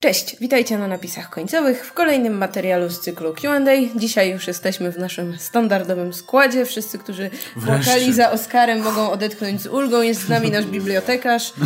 Cześć, witajcie na napisach końcowych w kolejnym materiału z cyklu QA. Dzisiaj już jesteśmy w naszym standardowym składzie. Wszyscy, którzy płakali za Oscarem, mogą odetchnąć z ulgą. Jest z nami nasz bibliotekarz.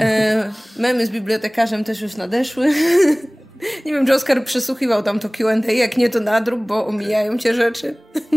E, memy z bibliotekarzem też już nadeszły. Nie wiem, czy Oskar przesłuchiwał tam to Q&A, jak nie to nadrób, bo omijają cię rzeczy.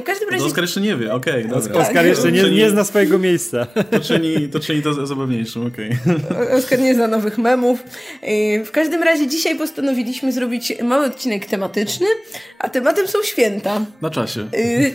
W każdym razie... Oskar jeszcze nie wie, okej. Okay, Oskar, Oskar jeszcze nie, nie zna swojego miejsca. To czyni to, czyni to zabawniejszym, okej. Okay. Oskar nie zna nowych memów. W każdym razie dzisiaj postanowiliśmy zrobić mały odcinek tematyczny, a tematem są święta. Na czasie.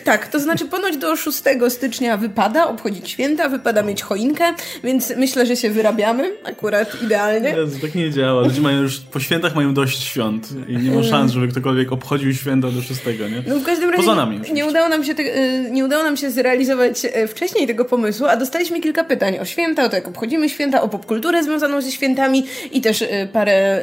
Tak, to znaczy ponoć do 6 stycznia wypada obchodzić święta, wypada mieć choinkę, więc myślę, że się wyrabiamy akurat idealnie. Jezu, tak nie działa. Ludzie mają już po świętach mają dość świąt i nie ma szans, żeby ktokolwiek obchodził święta do 6, nie? No w każdym razie Poza nami nie udało, nam się te, y, nie udało nam się zrealizować e, wcześniej tego pomysłu, a dostaliśmy kilka pytań o święta, o to jak obchodzimy święta, o popkulturę związaną ze świętami i też y, parę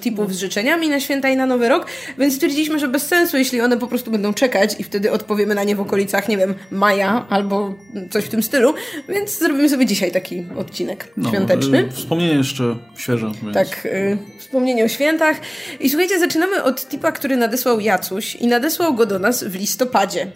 tipów z życzeniami na święta i na Nowy Rok, więc stwierdziliśmy, że bez sensu, jeśli one po prostu będą czekać i wtedy odpowiemy na nie w okolicach, nie wiem, maja albo coś w tym stylu, więc zrobimy sobie dzisiaj taki odcinek no, świąteczny. Y, wspomnienie jeszcze świeże. Więc. Tak, y, wspomnienie o świętach. I słuchajcie, zaczynamy od tipa, który nadesłał Jacuś i nadesłał go do nas w listopadzie.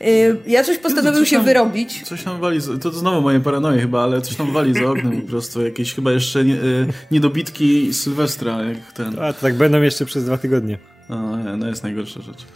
Y, Jacuś postanowił się wyrobić. Coś nam wali, to, to znowu moje paranoje chyba, ale coś nam wali za oknem po prostu. Jakieś chyba jeszcze nie, y, niedobitki Sylwestra, jak ten. A, to tak będą jeszcze przez dwa tygodnie. A, no jest najgorsza rzecz.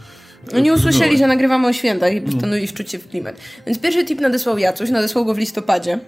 Oni usłyszeli, że nagrywamy o świętach i postanowili wczuć się w klimat. Więc pierwszy tip nadesłał Jacuś, nadesłał go w listopadzie.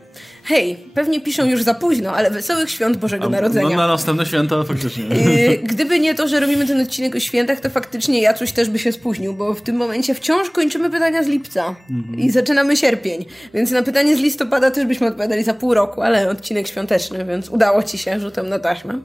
Hej, pewnie piszą już za późno, ale wesołych świąt Bożego A, Narodzenia. No na następne święta faktycznie. Yy, gdyby nie to, że robimy ten odcinek o świętach, to faktycznie Jacuś też by się spóźnił, bo w tym momencie wciąż kończymy pytania z lipca mhm. i zaczynamy sierpień. Więc na pytanie z listopada też byśmy odpowiadali za pół roku, ale odcinek świąteczny, więc udało ci się rzutem na taśmę.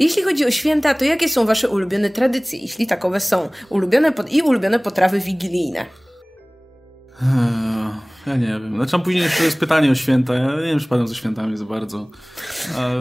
Jeśli chodzi o święta, to jakie są wasze ulubione tradycje, jeśli takowe są? Ulubione pod... i ulubione potrawy wigilijne. Ja nie wiem. Znaczy, później jeszcze jest pytanie o święta. Ja nie wiem, czy padam ze świętami za bardzo.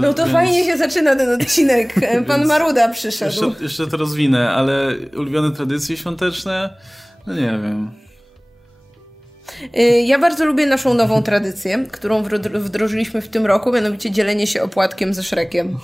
no to więc... fajnie się zaczyna ten odcinek. Pan Maruda przyszedł. Jeszcze, jeszcze to rozwinę, ale ulubione tradycje świąteczne? No nie wiem. Y, ja bardzo lubię naszą nową tradycję, którą wdrożyliśmy w tym roku, mianowicie dzielenie się opłatkiem ze Szrekiem.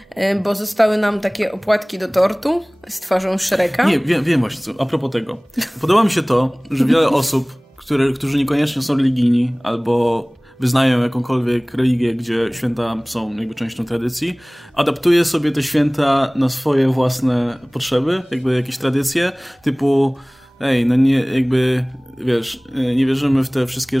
E, bo zostały nam takie opłatki do tortu z twarzą Shreka. Nie, wiem, wiem właśnie co. A propos tego. Podoba mi się to, że wiele osób, które, którzy niekoniecznie są religijni albo wyznają jakąkolwiek religię, gdzie święta są jakby częścią tradycji, adaptuje sobie te święta na swoje własne potrzeby, jakby jakieś tradycje, typu ej, no nie, jakby, wiesz, y, nie wierzymy w te wszystkie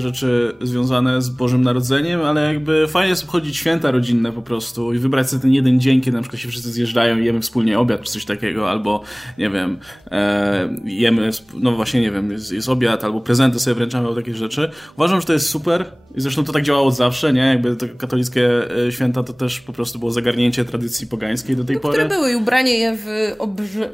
rzeczy związane z Bożym Narodzeniem, ale jakby fajnie jest obchodzić święta rodzinne po prostu i wybrać sobie ten jeden dzień, kiedy na przykład się wszyscy zjeżdżają i jemy wspólnie obiad czy coś takiego, albo, nie wiem, e, jemy, no właśnie, nie wiem, jest, jest obiad, albo prezenty sobie wręczamy, albo takie rzeczy. Uważam, że to jest super i zresztą to tak działało od zawsze, nie? Jakby te katolickie e, święta to też po prostu było zagarnięcie tradycji pogańskiej do tej no, pory. Które były i ubranie je w obrze...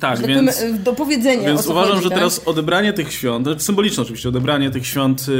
Tak, więc... do powiedzenia. Więc uważam, chodzi, że tak? teraz odebranie tych świąt, symboliczne oczywiście, odebranie tych świąt y,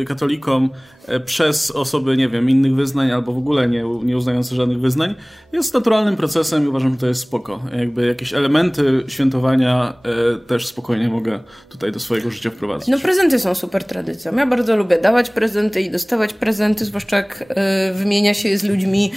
y, katolikom e, przez osoby, nie wiem, innych wyznań albo w ogóle nie, nie uznające żadnych wyznań jest naturalnym procesem i uważam, że to jest spoko. Jakby jakieś elementy świętowania e, też spokojnie mogę tutaj do swojego życia wprowadzić. No prezenty są super tradycją. Ja bardzo lubię dawać prezenty i dostawać prezenty, zwłaszcza jak e, wymienia się z ludźmi,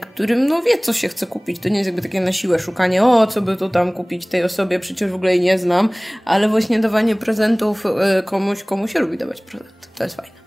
którym no wie, co się chce kupić. To nie jest jakby takie na siłę szukanie, o, co by to tam kupić tej osobie, przecież w ogóle jej nie znam, ale właśnie dawanie prezentów y, komuś, komu się lubi dawać prezent. To jest fajne.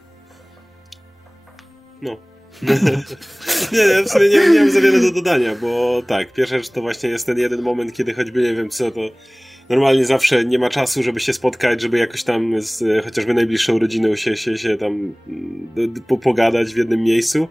No. nie, ja w sumie nie, nie mam za wiele do dodania, bo tak, pierwsza rzecz to właśnie jest ten jeden moment, kiedy choćby nie wiem co, to normalnie zawsze nie ma czasu, żeby się spotkać, żeby jakoś tam z chociażby najbliższą rodziną się, się, się tam mm, pogadać w jednym miejscu.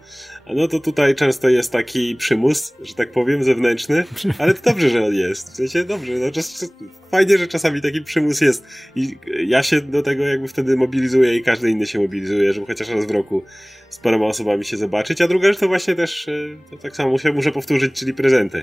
No to tutaj często jest taki przymus, że tak powiem, zewnętrzny, ale to dobrze, że on jest. W sensie dobrze, no czas, fajnie, że czasami taki przymus jest. I ja się do tego jakby wtedy mobilizuję i każdy inny się mobilizuje, żeby chociaż raz w roku z paroma osobami się zobaczyć. A druga rzecz to właśnie też, e, to tak samo muszę, muszę powtórzyć, czyli prezenty.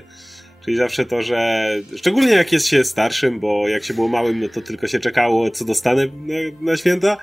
Czyli zawsze to, że szczególnie jak jest się starszym, bo jak się było małym, no to tylko się czekało, co dostanę na, na święta,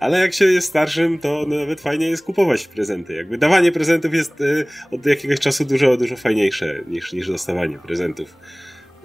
ale jak się jest starszym, to nawet fajnie jest kupować prezenty. Jakby dawanie prezentów jest y, od jakiegoś czasu dużo, dużo fajniejsze niż, niż dostawanie prezentów.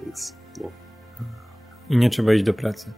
Więc, no. I nie trzeba iść do pracy.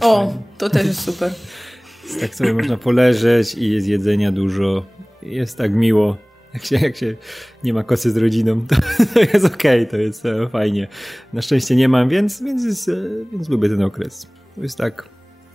o, fajne. to też jest super. tak sobie można poleżeć i jest jedzenia dużo. Jest tak miło Jak się, jak się nie ma kosy z rodziną, to, to jest okej, okay, to jest e, fajnie. Na szczęście nie mam, więc, więc, jest, e, więc lubię ten okres. To jest tak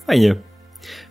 fajnie.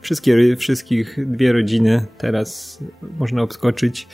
Wszystkie, wszystkich dwie rodziny teraz można obskoczyć.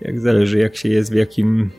Jak zależy, jak się jest, w jakim,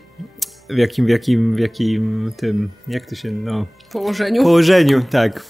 w jakim, w jakim, w jakim tym, jak to się, no... Położeniu? Położeniu, tak.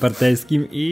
Partnerskim i...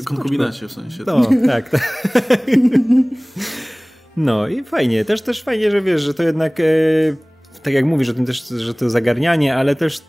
i Konkubinacie w sensie. No, tak. tak. No i fajnie, też też fajnie, że wiesz, że to jednak, e, tak jak mówisz o tym też, że to zagarnianie, ale też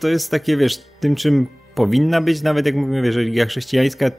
to jest takie, wiesz, tym czym powinna być, nawet jak mówimy, wiesz, religia chrześcijańska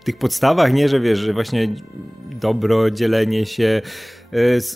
w tych podstawach, nie, że wiesz, że właśnie dobro, dzielenie się,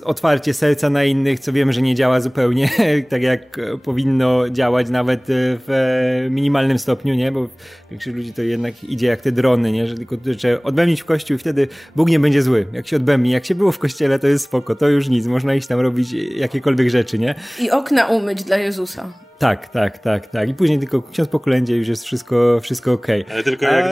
otwarcie serca na innych, co wiemy, że nie działa zupełnie tak jak powinno działać nawet y, w e, minimalnym stopniu, nie? Bo większość ludzi to jednak idzie jak te drony, nie? Że tylko trzeba odbębnić w kościół i wtedy Bóg nie będzie zły. Jak się odbębni, jak się było w kościele, to jest spoko, to już nic, można iść tam robić jakiekolwiek rzeczy, nie? I okna umyć dla Jezusa. Tak, tak, tak, tak. I później tylko ksiądz po kolędzie już jest wszystko, wszystko okej. Okay. Ale tylko jak A...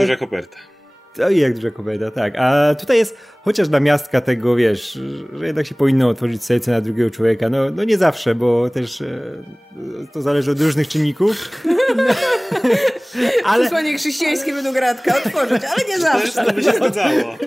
duża koperta. To i jak duża kobieta, tak. A tutaj jest chociaż na miastka tego, wiesz, że jednak się powinno otworzyć serce na drugiego człowieka. No, no nie zawsze, bo też e, to zależy od różnych czynników. ale... Przesłanie chrześcijańskie będą gratka otworzyć, ale nie zawsze. To by się zgadzało.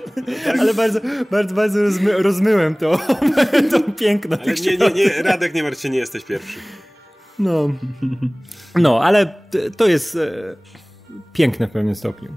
Tak. Ale bardzo, bardzo, bardzo rozmy, rozmyłem to, to piękno ale nie, nie, nie, Radek, nie martw się, nie jesteś pierwszy. No, no ale to jest e, piękne w pewnym stopniu.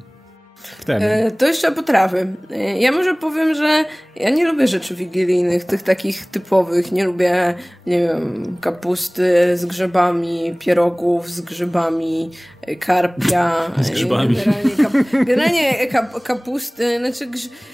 E, to jeszcze potrawy. E, ja może powiem, że ja nie lubię rzeczy wigilijnych, tych takich typowych. Nie lubię, nie wiem, kapusty z grzybami, pierogów z grzybami, e, karpia. Z grzybami. Generalnie, kap, generalnie kap, kapusty. Znaczy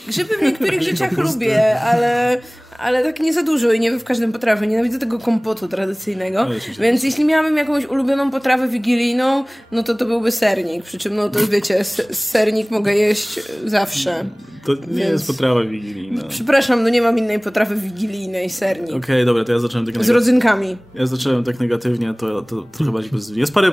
grzyby w niektórych rzeczach lubię, ale ale tak nie za dużo i nie w każdym potrawie. Nienawidzę tego kompotu tradycyjnego. No, Więc jeśli miałabym jakąś ulubioną potrawę wigilijną, no to to byłby sernik. Przy czym, no to wiecie, sernik mogę jeść zawsze. To nie Więc... jest potrawa wigilijna. Przepraszam, no nie mam innej potrawy wigilijnej, sernik. Okej, okay, dobra, to ja zacząłem tak Z rodzynkami. Ja zacząłem tak negatywnie, to, to trochę bardziej pozytywnie. Jest parę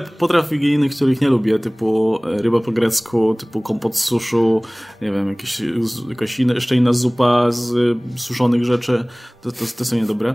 potraw wigilijnych, których nie lubię, typu e, ryba po grecku, typu kompot z suszu, nie wiem, jakieś, jakaś inna, jeszcze inna zupa z suszonych rzeczy. To, to, to są niedobre.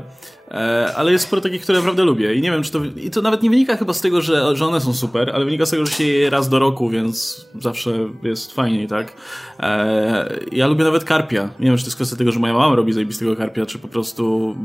E, ale jest sporo takich, które naprawdę lubię i nie wiem, czy to... I to nawet nie wynika chyba z tego, że, że one są super, ale wynika z tego, że się je raz do roku, więc zawsze jest fajniej, tak? E, ja lubię nawet karpia. Nie wiem, czy to jest kwestia tego, że moja mama robi zajebistego karpia, czy po prostu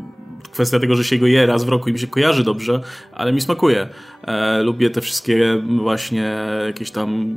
kwestia tego, że się go je raz w roku i mi się kojarzy dobrze, ale mi smakuje. E, lubię te wszystkie właśnie jakieś tam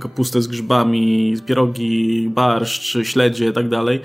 kapustę z grzybami, pierogi, barszcz, śledzie i tak dalej.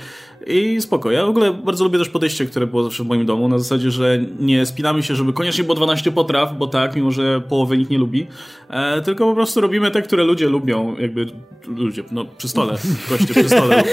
I spoko. Ja w ogóle bardzo lubię też podejście, które było zawsze w moim domu, na zasadzie, że nie spinamy się, żeby koniecznie było 12 potraw, bo tak, mimo że połowę nikt nie lubi, e, tylko po prostu robimy te, które ludzie lubią, jakby ludzie, no przy stole, goście przy stole.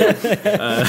E,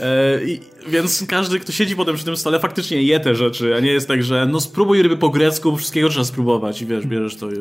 e, i, więc każdy, kto siedzi potem przy tym stole, faktycznie je te rzeczy, a nie jest tak, że no spróbuj ryby po grecku, wszystkiego trzeba spróbować i wiesz, bierzesz to. E,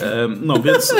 e, no, więc,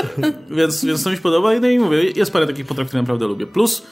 więc, więc to mi się podoba no i mówię, jest parę takich potraw, które naprawdę lubię. Plus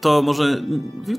to może,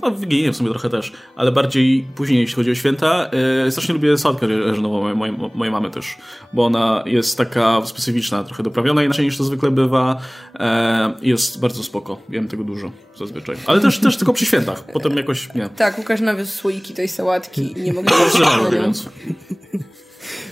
no Wigilię w sumie trochę też, ale bardziej później, jeśli chodzi o święta, e, strasznie lubię sałatkę ryżową mojej, mojej mamy też, bo ona jest taka specyficzna, trochę doprawiona inaczej niż to zwykle bywa, e, jest bardzo spoko, jem tego dużo zazwyczaj, ale też, też tylko przy świętach, potem jakoś nie. Tak, Łukasz nawiózł słoiki tej sałatki i nie mogę... No, więc.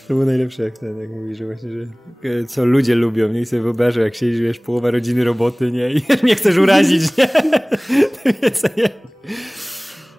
To było najlepsze, jak ten, jak mówi, że właśnie, że e, co ludzie lubią, nie? Sobie wyobrażę, jak siedzisz, wiesz, połowa rodziny roboty, nie? I nie chcesz urazić, nie?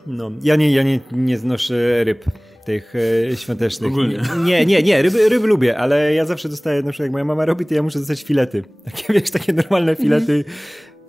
No, ja nie, ja nie, nie znoszę ryb tych e, świątecznych. Ogólnie. Nie, nie, nie, ryby, ryby lubię, ale ja zawsze dostaję, na przykład jak moja mama robi, to ja muszę dostać filety. Takie, wiesz, takie normalne filety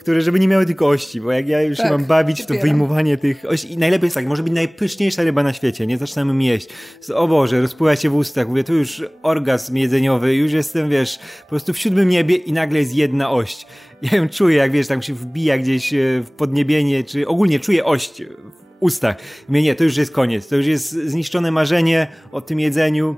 które żeby nie miały tylko ości, bo jak ja już tak, się mam bawić w to wyjmowanie tych ości i najlepiej jest tak, może być najpyszniejsza ryba na świecie, nie zaczynamy jeść. O Boże, rozpływa się w ustach, mówię, tu już orgazm jedzeniowy, już jestem, wiesz, po prostu w siódmym niebie i nagle jest jedna ość. Ja ją czuję, jak wiesz, tam się wbija gdzieś e, w podniebienie, czy ogólnie czuję ość w ustach. Mówię, nie, to już jest koniec, to już jest zniszczone marzenie o tym jedzeniu,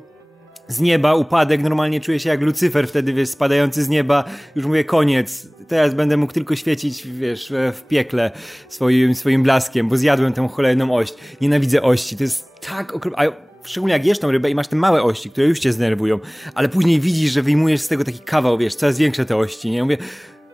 z nieba, upadek, normalnie czuję się jak Lucyfer wtedy, wiesz, spadający z nieba, już mówię koniec, teraz będę mógł tylko świecić, wiesz, w piekle swoim, swoim blaskiem, bo zjadłem tę cholerną ość. Nienawidzę ości, to jest tak okropne, szczególnie jak jesz tą rybę i masz te małe ości, które już cię zdenerwują, ale później widzisz, że wyjmujesz z tego taki kawał, wiesz, coraz większe te ości, nie? Mówię,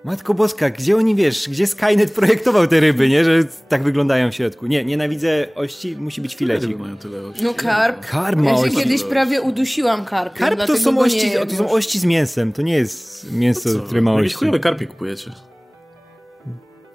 Matko Boska, gdzie oni, wiesz, gdzie Skynet projektował te ryby, nie? Że tak wyglądają w środku. Nie, nienawidzę ości, musi być filecik. mają tyle ości. No karp. Karp ma Ja ości. kiedyś prawie udusiłam karpiem, Karp to są, nie ości, jem to są ości z mięsem, to nie jest mięso, Co? które ma Jakieś ości. chujowe karpie kupujecie.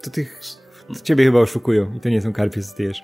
To tych, to ciebie chyba oszukują i to nie są karpie, co ty jesz.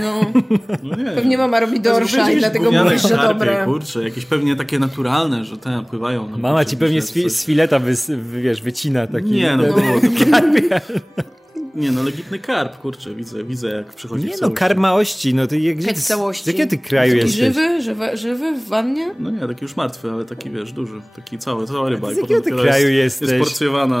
No, No nie. pewnie mama robi dorsza i dlatego mówisz, że dobre. kurczę, jakieś pewnie takie naturalne, że te pływają. No, Mama ci pewnie z, fi, z fileta wy- wiesz, wycina taki... Nie, no było to karpie. Nie no, legitny karp, kurczę, widzę, widzę jak przychodzi Nie w no, karp ma ości, no to jak, gdzie ty, z jakiego ty kraju Taki jesteś? żywy, żywy, żywy w wannie? No nie, taki już martwy, ale taki wiesz, duży, taki cały, cała ryba. Z jakiego ty kraju jest, jesteś? Jest porcjowana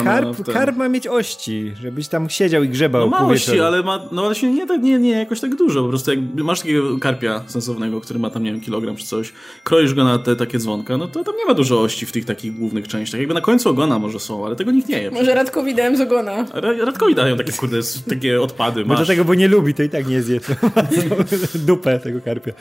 Karp, na karp ma mieć ości, żebyś tam siedział i grzebał No ma ości, ale ma, no ale się nie, tak- nie, nie jakoś tak dużo, po prostu jak masz takiego karpia sensownego, który ma tam, nie wiem, kilogram czy coś, kroisz go na te takie dzwonka, no to tam nie ma dużo ości w tych takich głównych częściach. Jakby na końcu ogona może są, ale tego nikt nie je. Może Radkowi dałem z ogona. Radkowi dają takie, kurde, takie odpady, Bo masz. tego, bo nie lubi, to i tak nie zje. Dupę tego karpia.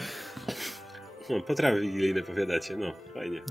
No, potrawy wigilijne powiadacie, no, fajnie.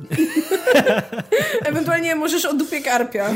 Ewentualnie możesz o dupie karpia.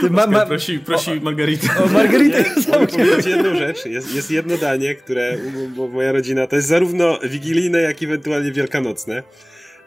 Ty ma, ma, Prosi, prosi Margaritę. o Margaritę Mogę powiedzieć jedną rzecz. Jest, jest jedno danie, które bo moja rodzina to jest zarówno wigilijne, jak i ewentualnie wielkanocne,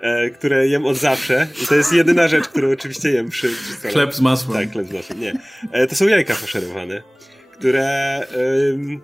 e, które jem od zawsze. I to jest jedyna rzecz, którą oczywiście jem przy, przy stole. Chleb z masłem. Tak, chleb z masłem. Nie. E, to są jajka faszerowane, które... ym,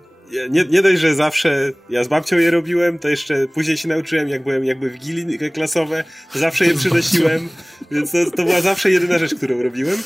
nie, nie dość, że zawsze ja z babcią je robiłem, to jeszcze później się nauczyłem, jak byłem jakby wigilii klasowe, to zawsze je przynosiłem, więc to, to była zawsze jedyna rzecz, którą robiłem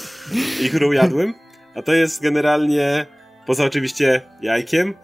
i którą jadłem. A to jest generalnie, poza oczywiście jajkiem,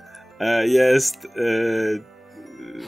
e, jest e,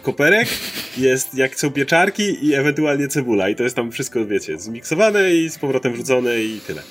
koperek, jest jak są pieczarki i ewentualnie cebula. I to jest tam wszystko, wiecie, zmiksowane i z powrotem wrzucone i tyle.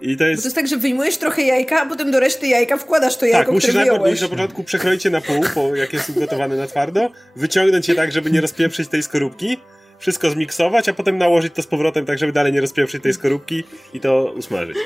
I to Bo to jest... jest tak, że wyjmujesz trochę jajka, a potem do reszty jajka wkładasz to jajko, Tak, musisz które najpierw musisz na początku przekroić je na pół, bo jak jest ugotowane na twardo, wyciągnąć je tak, żeby nie rozpieprzyć tej skorupki, wszystko zmiksować, a potem nałożyć to z powrotem tak, żeby dalej nie rozpieprzyć tej skorupki i to usmażyć.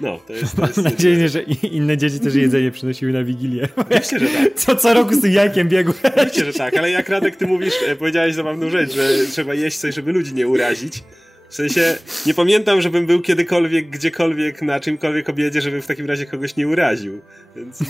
No, to jest... To jest Mam nadzieję, że inne dzieci też jedzenie przynosiły na Wigilię. Oczywiście, że tak. Co, co roku z tym jajkiem biegły. Oczywiście, że tak, ale jak Radek, ty mówisz, e, powiedziałeś zabawną rzecz, że trzeba jeść coś, żeby ludzi nie urazić. W sensie, nie pamiętam, żebym był kiedykolwiek, gdziekolwiek, na czymkolwiek obiedzie, żebym w takim razie kogoś nie uraził. Więc no,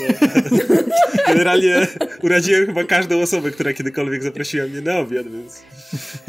generalnie uraziłem chyba każdą osobę, która kiedykolwiek zaprosiła mnie na obiad, więc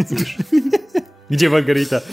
cóż. Gdzie Margarita?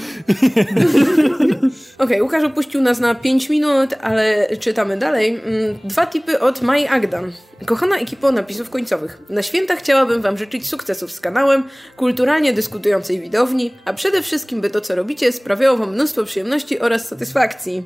Okej, Łukasz opuścił nas na 5 minut, ale czytamy dalej. Mm, Dwa tipy od Mai Agdan. Kochana ekipo napisów końcowych. Na święta chciałabym Wam życzyć sukcesów z kanałem, kulturalnie dyskutującej widowni, a przede wszystkim, by to, co robicie, sprawiało Wam mnóstwo przyjemności oraz satysfakcji.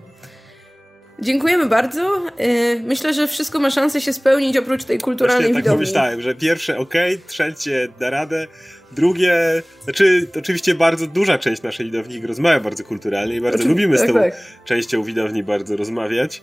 Dziękujemy bardzo. Yy, Myślę, że wszystko ma szansę się spełnić oprócz tej kulturalnej Właśnie tak widowni. pomyślałem, że pierwsze ok, trzecie da radę, drugie, znaczy oczywiście bardzo duża część naszej widowni rozmawia bardzo kulturalnie i bardzo lubimy z tak, tą tak. częścią widowni bardzo rozmawiać,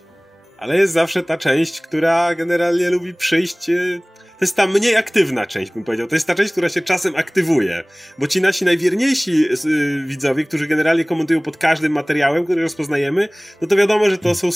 ale jest zawsze ta część, która generalnie lubi przyjść. e, To jest ta mniej aktywna część, bym powiedział. To jest ta część, która się czasem aktywuje. Bo ci nasi najwierniejsi y, widzowie, którzy generalnie komentują pod każdym materiałem, który rozpoznajemy, no to wiadomo, że to są,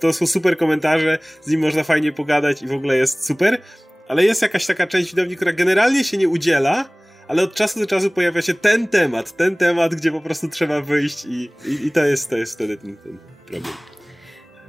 to są super komentarze, z nim można fajnie pogadać i w ogóle jest super. Ale jest jakaś taka część widowni, która generalnie się nie udziela, ale od czasu do czasu pojawia się ten temat, ten temat, gdzie po prostu trzeba wyjść i, i, i to, jest, to jest wtedy ten, ten problem.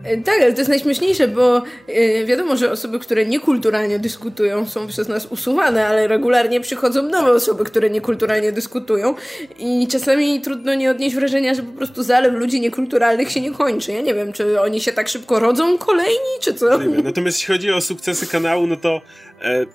E, Tak, ale to jest najśmieszniejsze, bo e, wiadomo, że osoby, które niekulturalnie dyskutują, są przez nas usuwane, ale regularnie przychodzą nowe osoby, które niekulturalnie dyskutują i czasami trudno nie odnieść wrażenia, że po prostu zalew ludzi niekulturalnych się nie kończy. Ja nie wiem, czy oni się tak szybko rodzą kolejni, czy co? Nie wiem. Natomiast jeśli chodzi o sukcesy kanału, no to e,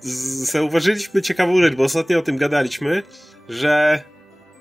zauważyliśmy ciekawą rzecz, bo ostatnio o tym gadaliśmy, że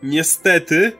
niestety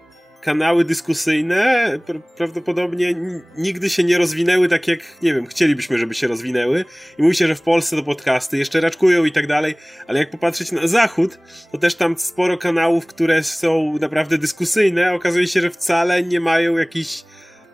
kanały dyskusyjne pr- prawdopodobnie nigdy się nie rozwinęły tak jak, nie wiem, chcielibyśmy, żeby się rozwinęły. I mówi się, że w Polsce to podcasty jeszcze raczkują i tak dalej, ale jak popatrzeć na zachód, to też tam sporo kanałów, które są naprawdę dyskusyjne, okazuje się, że wcale nie mają jakichś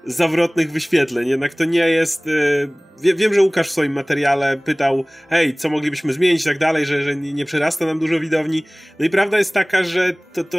zawrotnych wyświetleń. Jednak to nie jest. y, Wie, wiem, że Łukasz w swoim materiale pytał, hej, co moglibyśmy zmienić i tak dalej, że, że nie, nie przerasta nam dużo widowni. No i prawda jest taka, że to, to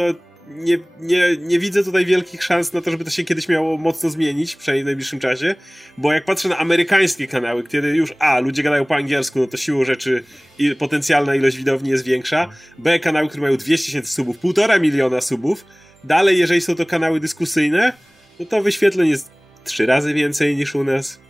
nie, nie, nie widzę tutaj wielkich szans na to, żeby to się kiedyś miało mocno zmienić, przynajmniej w najbliższym czasie, bo jak patrzę na amerykańskie kanały, kiedy już A, ludzie gadają po angielsku, no to siłą rzeczy i potencjalna ilość widowni jest większa, B, kanały, które mają 200 tysięcy subów, półtora miliona subów, dalej, jeżeli są to kanały dyskusyjne, no to wyświetleń jest trzy razy więcej niż u nas.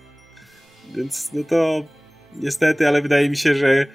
Więc no to niestety, ale wydaje mi się, że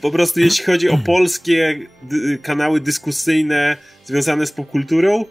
po prostu jeśli chodzi o polskie kanały dyskusyjne związane z popkulturą,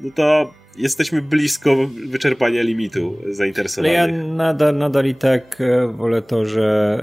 no to jesteśmy blisko wyczerpania limitu zainteresowanych. Ale ja nadal, nadal i tak e, wolę to, że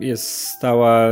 jest stała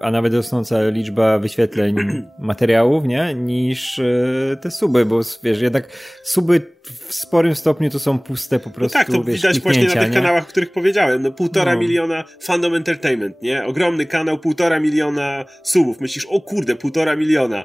a nawet rosnąca liczba wyświetleń materiałów, nie? Niż e, te suby, bo wiesz, jednak suby w sporym stopniu to są puste po prostu. No tak, to wiesz, widać właśnie na tych nie? kanałach, o których powiedziałem. No półtora no. miliona Fandom Entertainment, nie? Ogromny kanał, półtora miliona subów. Myślisz, o kurde, półtora miliona.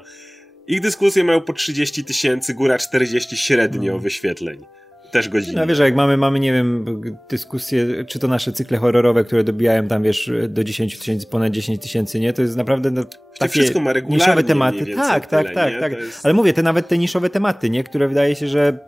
Ich dyskusje mają po 30 tysięcy, góra 40 średnio no. wyświetleń też godziny. No wiesz, jak mamy, mamy, nie wiem, dyskusje, czy to nasze cykle horrorowe, które dobijają tam, wiesz, do 10 tysięcy, ponad 10 tysięcy, nie? To jest naprawdę no, takie wszystko ma niszowe tematy. Tak, tak, tyle, tak, tak. Jest... Ale mówię, te nawet te niszowe tematy, nie? Które wydaje się, że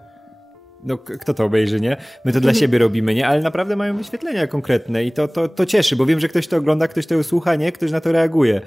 no kto to obejrzy, nie? My to dla mhm. siebie robimy, nie? Ale naprawdę mają wyświetlenia konkretne i to, to, to cieszy, bo wiem, że ktoś to ogląda, ktoś to słucha, nie? Ktoś na to reaguje.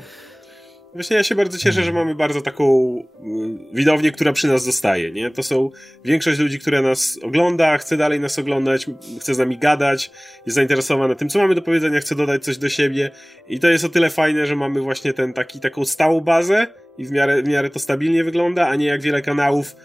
Właśnie ja się bardzo cieszę, że mamy bardzo taką y, widownię, która przy nas zostaje, nie? To są większość ludzi, która nas ogląda, chce dalej nas oglądać, chce z nami gadać, jest zainteresowana tym, co mamy do powiedzenia, chce dodać coś do siebie i to jest o tyle fajne, że mamy właśnie ten taki, taką stałą bazę i w miarę, w miarę to stabilnie wygląda, a nie jak wiele kanałów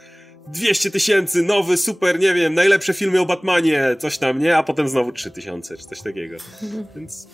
200 tysięcy, nowy, super, nie wiem, najlepsze filmy o Batmanie, coś tam, nie? A potem znowu 3000 czy coś takiego. Więc...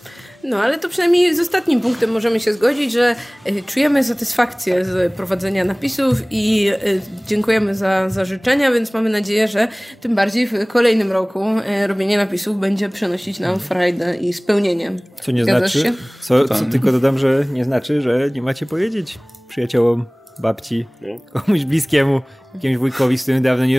No, ale to przynajmniej z ostatnim punktem możemy się zgodzić, że y, czujemy satysfakcję z prowadzenia napisów i y, dziękujemy za, za życzenia, więc mamy nadzieję, że tym bardziej w kolejnym roku y, robienie napisów będzie przynosić nam frajdę i spełnienie. Co nie Zgadzasz znaczy, co, co tylko dodam, że nie znaczy, że nie macie powiedzieć przyjaciołom babci, no. komuś bliskiemu, jakiemuś wujkowi, z którym dawno nie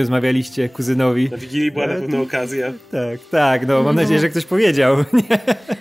rozmawialiście, kuzynowi. Na Wigilii była na pewno okazja. Tak, tak, no mam nadzieję, że ktoś powiedział. Nie?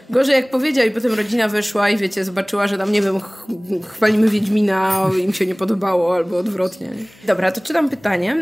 Gorzej jak powiedział i potem rodzina wyszła i wiecie, zobaczyła, że tam, nie wiem, ch chwalimy Wiedźmina, im się nie podobało, albo odwrotnie. Dobra, to czytam pytanie,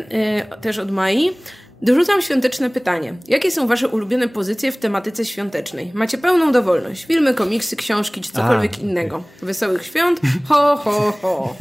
yy, też od Mai. Dorzucam świąteczne pytanie. Jakie są wasze ulubione pozycje w tematyce świątecznej? Macie pełną dowolność. Filmy, komiksy, książki czy cokolwiek A, innego. Wesołych świąt? Ho, ho, ho.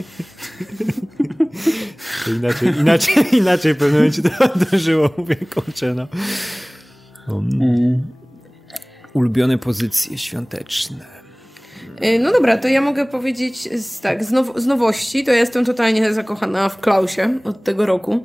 To inaczej, inaczej, inaczej w pewnym momencie to dążyło, mówię, kurczę, no. Um, ulubione pozycje świąteczne. Y, no dobra, to ja mogę powiedzieć z, tak, z, now z, nowości, to ja jestem totalnie zakochana w Klausie od tego roku.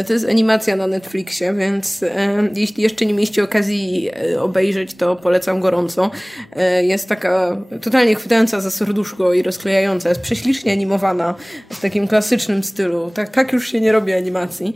Y, to jest animacja na Netflixie, więc y, jeśli jeszcze nie mieliście okazji obejrzeć, to polecam gorąco. Jest taka totalnie chwytająca za serduszko i rozklejająca, jest prześlicznie animowana w takim klasycznym stylu. Tak, tak już się nie robi animacji.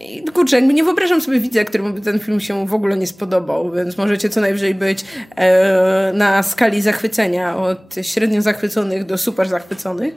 I, kurczę, nie wyobrażam sobie widza, któremu by ten film się w ogóle nie spodobał, więc możecie co najwyżej być e, na skali zachwycenia od średnio zachwyconych do super zachwyconych.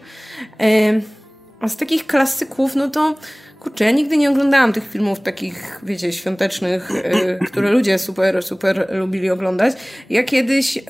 E, a z takich klasyków, no to Kurczę, ja nigdy nie oglądałam tych filmów takich, wiecie, świątecznych, y, które ludzie super, super lubili oglądać. Ja kiedyś y,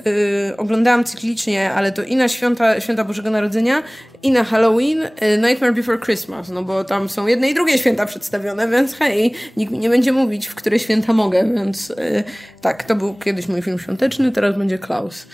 oglądałam cyklicznie, ale to i na święta, święta Bożego Narodzenia, i na Halloween, y, Nightmare Before Christmas, no bo tam są jedne i drugie święta przedstawione, więc hej, nikt mi nie będzie mówić, w które święta mogę, więc y, tak, to był kiedyś mój film świąteczny, teraz będzie Klaus.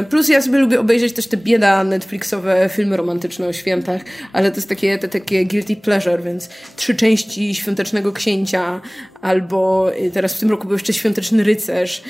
Y, plus ja sobie lubię obejrzeć też te bieda Netflixowe filmy romantyczne o świętach, ale to jest takie, te, takie guilty pleasure, więc trzy części Świątecznego Księcia, albo teraz w tym roku był jeszcze Świąteczny Rycerz,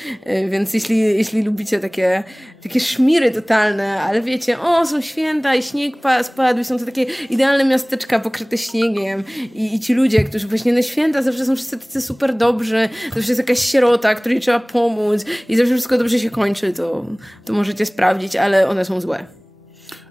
więc jeśli, jeśli lubicie takie, takie szmiry totalne, ale wiecie, o, są święta i śnieg spadł i są to takie idealne miasteczka pokryte śniegiem i, i ci ludzie, którzy właśnie na święta zawsze są wszyscy tacy super dobrzy, zawsze jest jakaś sierota, której trzeba pomóc i zawsze wszystko dobrze się kończy, to, to możecie sprawdzić, ale one są złe.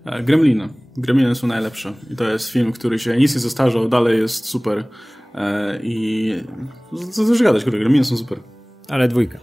E, Gremliny. Gremliny są najlepsze. I to jest film, który się nic nie zestarzał, dalej jest super. E, I co też gadać, które Gremliny są super. Ale dwójka.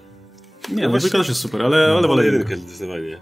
Nie, no, dwójka też jest super, ale, ale wolę jedynkę zdecydowanie.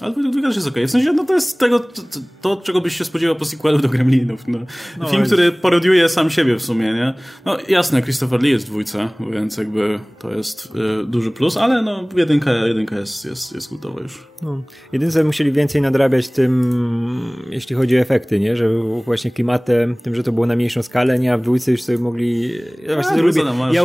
Ale dwójka też jest okej. Okay. W sensie, no to jest tego, to, to, czego byś się spodziewał po sequelu do Gremlinów. No. no Film, który parodiuje sam siebie w sumie, nie? No jasne, Christopher Lee jest w dwójce, więc jakby to jest y, duży plus, ale no jedynka, jedynka jest, jest, jest kultowa już. No. Jedynce musieli więcej nadrabiać tym, jeśli chodzi o efekty, nie? Że właśnie klimatem, tym, że to było na mniejszą skalę, nie? A w dwójce już sobie mogli... Ja właśnie to lubię. Ja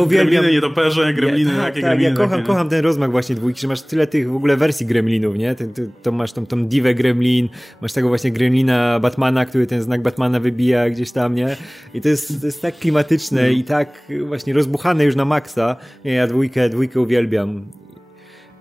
uwielbiam... Gremliny, nietoperze, gremliny, ja, tak, jakie tak, gremliny. Ja kocham, kocham ten rozmach właśnie dwójki, że masz tyle tych w ogóle wersji gremlinów, nie? Ten, ten, to masz tą, tą divę Gremlin, masz tego właśnie Gremlina Batmana, który ten znak Batmana wybija gdzieś tam, nie? I to jest, to jest tak klimatyczne mm. i tak właśnie rozbuchane już na maksa. Nie, ja dwójkę, dwójkę uwielbiam.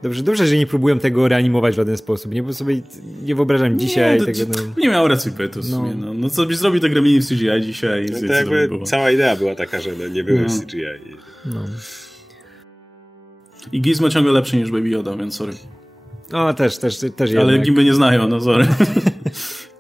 Dobrze, dobrze, że nie próbują tego reanimować w żaden sposób, nie? Bo sobie nie wyobrażam nie, dzisiaj tego. No... Nie miał racji bytu w sumie, no. no. co byś zrobił te gremliny w CGI dzisiaj? No to jakby cała idea była taka, że no, nie były no. CGI. No. I Gizmo ciągle lepszy niż Baby Yoda, więc sorry. O, też, też, też Ale jednak. Gimby nie znają, no sorry.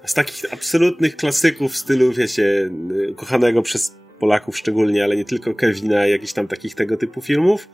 Z takich absolutnych klasyków w stylu, wiecie, kochanego przez Polaków szczególnie, ale nie tylko Kevina, jakichś tam takich tego typu filmów,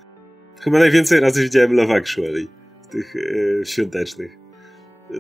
Chyba najwięcej razy widziałem Love Actually, tych yy, świątecznych.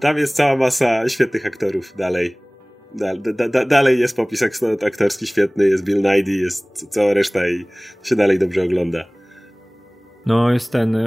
Tam jest cała masa świetnych aktorów dalej. Da, da, da, dalej jest popis aktorski świetny, jest Bill Nighy, jest cała reszta i się dalej dobrze ogląda. No, jest ten,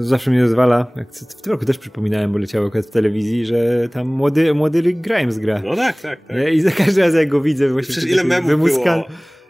zawsze mnie zwala, w tym roku też przypominałem, bo leciało w telewizji, że tam młody, młody Rick Grimes gra. No tak, tak, tak. I za każdym razem jak go widzę, właśnie Przecież ile memów wymuska... było,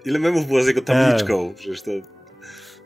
ile memów było z jego tabliczką, tak. przecież to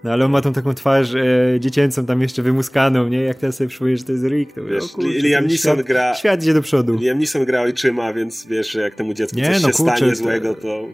no ale on ma tą taką twarz e, dziecięcą tam jeszcze wymuskaną, nie? Jak teraz sobie przypomnisz, że to jest Rick, to wiesz, kurczę, Liam Neeson świat, gra... Świat idzie do przodu. Liam Neeson gra ojczyma, więc wiesz, jak temu dziecku nie, coś no, się kurczę, stanie złego, to...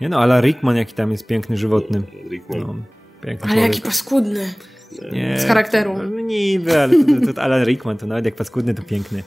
Nie no, ale Rickman jaki tam jest piękny, żywotny. Rickman. No, piękny ale człowiek. jaki paskudny. Nie, Z charakteru. No, niby, ale to, to, Alan Rickman to nawet jak paskudny, to piękny.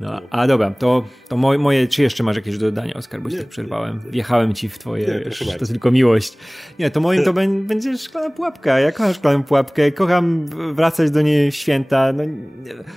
No, a dobra, to, to moje, moje, czy jeszcze masz jakieś dodania, Oskar, bo się tak przerwałem. Wjechałem ci w twoje, nie, to tylko miłość. Nie, to moim to będzie szklana pułapka. Ja kocham szklaną pułapkę, kocham wracać do niej święta. No,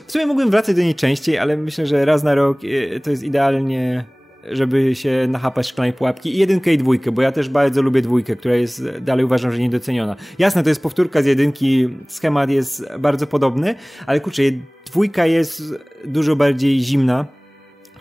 w sumie mógłbym wracać do niej częściej, ale myślę, że raz na rok e, to jest idealnie żeby się nachapać szklanej pułapki i jedynkę i dwójkę, bo ja też bardzo lubię dwójkę, która jest dalej uważam, że niedoceniona. Jasne, to jest powtórka z jedynki, schemat jest bardzo podobny, ale kurczę, dwójka jest dużo bardziej zimna,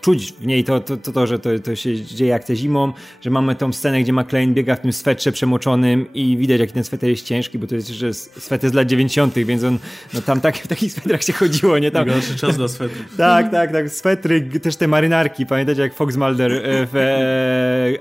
czuć w niej to, to, to, to że to, to się dzieje akcja zimą, że mamy tą scenę, gdzie McLean biega w tym swetrze przemoczonym i widać, jaki ten sweter jest ciężki, bo to jest jeszcze sweter z lat 90., więc on, no tam tak, w takich swetrach się chodziło, nie? Tam, Gorszy czas dla swetry. tak, tak, tak, swetry, też te marynarki, pamiętacie jak Fox Mulder e, w,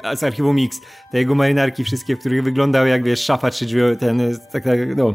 e, z Archiwum Mix, te jego marynarki wszystkie, w których wyglądały jak, wiesz, szafa czy drzwi, ten, tak, tak, no,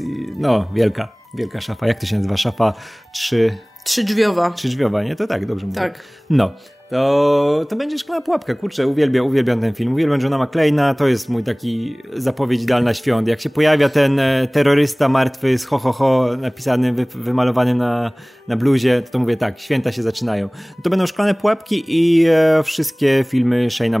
no, wielka, wielka szafa, jak to się nazywa? Szafa 3... Trzydrzwiowa. Trzydrzwiowa, nie? To tak, dobrze mówię. Tak. No to, to będzie szklana pułapka. Kurczę, uwielbiam, uwielbiam ten film. Uwielbiam Johna McClane'a. To jest mój taki zapowiedź idealna świąt. Jak się pojawia ten e, terrorysta martwy z ho, ho, ho napisanym, wy, wymalowanym na, na bluzie, to, to mówię tak, święta się zaczynają. To będą szklane pułapki i e, wszystkie filmy Shane'a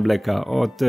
Blacka. Od e,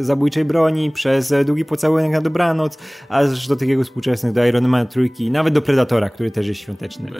Zabójczej Broni, przez Długi Pocałunek na Dobranoc, aż do takiego współczesnych, do Iron Man trójki, nawet do Predatora, który też jest świąteczny.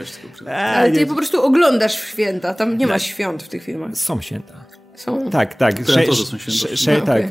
Ale ty po prostu oglądasz w święta, tam nie ma świąt w tych filmach. Są święta. Są? Tak, tak. Sze, to są święta. Sze, no, tak.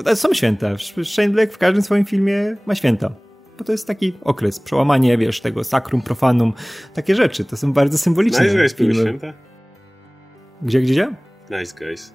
Okay. Są święta. Shane Black w każdym swoim filmie ma święta. Bo to jest taki okres, przełamanie, wiesz, tego sakrum, profanum, takie rzeczy. To są bardzo symboliczne Nice Guys były święta? Gdzie, gdzie, gdzie? Nice Guys.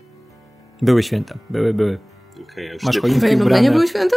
Były święta, były, były. Okay, ja Masz choinki ubrane. nie były święta?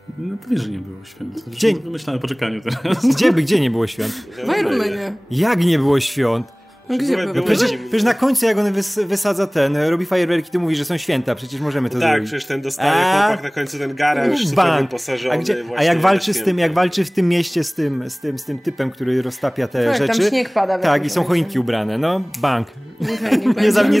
No pewnie, że nie było świąt. Gdzie? Wymyślałem poczekaniu teraz. Gdzie, gdzie nie było świąt? W Ironmanie. Jak nie było świąt? No gdzie były? Przecież, przecież na końcu jak on wys, wysadza ten, robi fajerwerki, to mówi, że są święta, przecież możemy to no tak, zrobić. Tak, przecież ten dostaje a... chłopak na końcu ten garaż super wyposażony. A, gdzie, a jak walczy z tym, jak walczy w tym mieście z tym, z tym, z tym typem, który roztapia te tak, rzeczy. Tam śnieg pada. Tak, i są choinki ubrane, no bank. Okay, nie, za, nie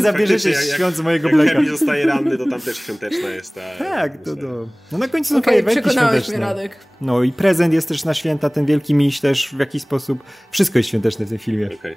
zabierzecie świąt z mojego bleka. Jak zostaje ranny, to tam też świąteczna jest ta... Tak, to, to... No na końcu są okay, fajerwerki świąteczne. Mnie, Radek. No i prezent jest też na święta, ten wielki miś też w jakiś sposób. Wszystko jest świąteczne w tym filmie. Okay.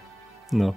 No.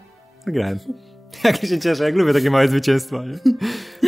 Wygrałem. Jak się cieszę, jak lubię takie małe zwycięstwa. Nie?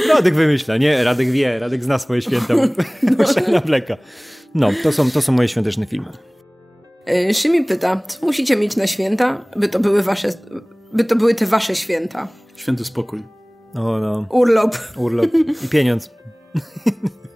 Radek wymyśla, nie? Radek wie, Radek zna swoje święta. na bleka. No, to są, to są moje świąteczne filmy. E, Szymi pyta, co musicie mieć na święta, by to były wasze, by to były te wasze święta? Święty spokój. O no. Urlop. Urlop. I pieniądz.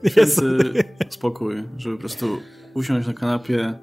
Święty spokój, żeby po prostu usiąść na kanapie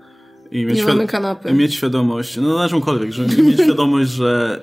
i mieć, świ- mieć świadomość, no na czymkolwiek, żeby mieć świadomość, że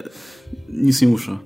nic nie muszę.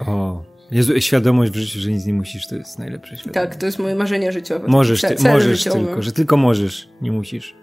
O, Jezu, świadomość w życiu, że nic nie musisz, to jest najlepsze świadomość. Tak, to jest moje marzenie życiowe. Możesz, ty, możesz tylko, że tylko możesz, nie musisz.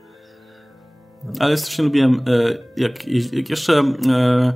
No. Ale strasznie lubiłem, e, jak, jak jeszcze e,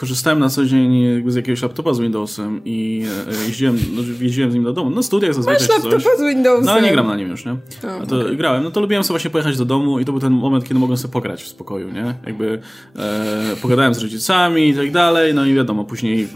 korzystałem na co dzień z jakiegoś laptopa z Windowsem i e, jeździłem, no, jeździłem z nim do domu. No studiach zazwyczaj Masz laptopa z Windowsem? No nie gram na nim już, nie? A to okay. grałem. No to lubiłem sobie właśnie pojechać do domu i to był ten moment, kiedy mogłem sobie pograć w spokoju, nie? Jakby e, pogadałem z rodzicami i tak dalej, no i wiadomo, później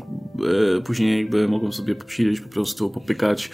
e, później jakby mogłem sobie posilić po prostu, popykać.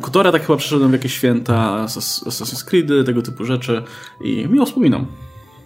Kotora tak chyba przeszedłem w jakieś święta, Assassin's Creed, tego typu rzeczy i miło wspominam.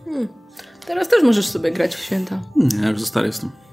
Hmm. Teraz też możesz sobie grać w święta. Nie, ja już za stary jestem.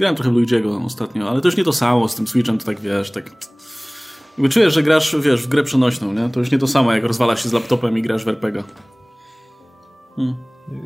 Grałem trochę Luigi'ego ostatnio, ale to już nie to samo z tym Switchem, to tak wiesz, tak... Jakby czujesz, że grasz, wiesz, w grę przenośną, nie? To już nie to samo, jak rozwalasz się z laptopem i grasz w RPG. Hmm.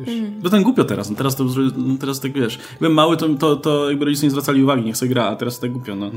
Hmm. To ten głupio teraz, no teraz to no teraz tak wiesz. Byłem mały, to, to, to jakby rodzice nie zwracali uwagi, niech sobie gra, a teraz tak głupio, no.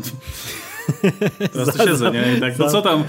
Teraz to siedzę, nie? I tak, no co tam,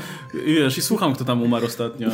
i wiesz, i słucham, kto tam umarł ostatnio.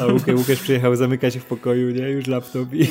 A Łukasz, Łukasz przyjechał zamykać się w pokoju, nie? Już laptop i...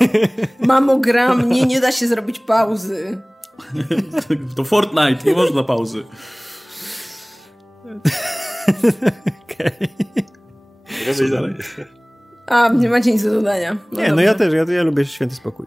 Mamo, gram, nie, nie da się zrobić pauzy. To Fortnite, nie można pauzy. Okej. Okay. dalej. A, nie macie nic do dodania. No nie, dobrze. no ja też, ja, ja lubię święty spokój.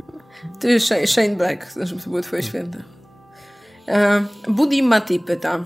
Ty Shane Black, żeby to były twoje święte. E, Buddy Mati pyta.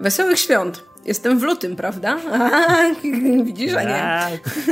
Wesołych świąt. Jestem w lutym, prawda? A, widzisz, a nie.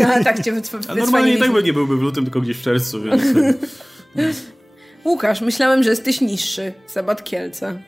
A, tak cię wycofaliśmy. Normalnie i tak by nie byłby w lutym, tylko gdzieś w czerwcu, więc... Łukasz, myślałem, że jesteś niższy. Sabat Kielce.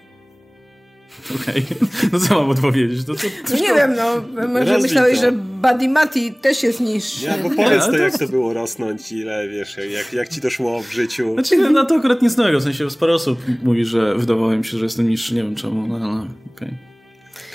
Okej. Okay. No co mam odpowiedzieć? To, to, to nie wiem, no. Może myślałeś, że Buddy Mati też jest niższy. Ja, bo powiedz to, jak to było rosnąć, ile, wiesz, jak, jak ci to szło w życiu. Znaczy, no, no to akurat nie znałem, w sensie sporo osób mówi, że wydawało mi się, że jestem niższy, nie wiem czemu, no, no okej. Okay.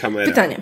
Kamera. Pytanie.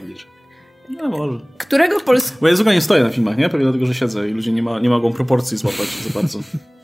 No może. Którego polskiego... Bo ja zwykle nie stoję na filmach, nie? Pewnie dlatego, że siedzę i ludzie nie, ma, nie mogą proporcji złapać za bardzo.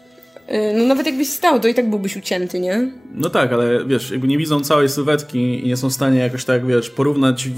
Y, no nawet jakbyś stał, to i tak byłbyś ucięty, nie? No tak, ale wiesz, jakby nie widzą całej sylwetki i nie są w stanie jakoś tak, wiesz, porównać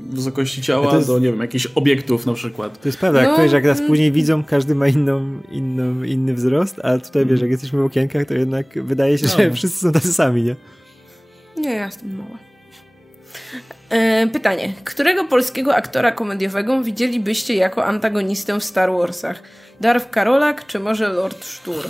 wysokości ciała jest... do, nie wiem, jakichś obiektów na przykład. To jest prawda, jak no, jak nas mm. później widzą, każdy ma inną, inną, inny wzrost, a tutaj, wiesz, jak jesteśmy w okienkach, to jednak wydaje się, no. że wszyscy są tacy sami, nie? Nie, ja jestem mała. E, pytanie. Którego polskiego aktora komediowego widzielibyście jako antagonistę w Star Warsach? Darth Karolak czy może Lord Sztur?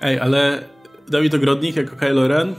Ej, ale Dawid Ogrodnik jako Kylo Ren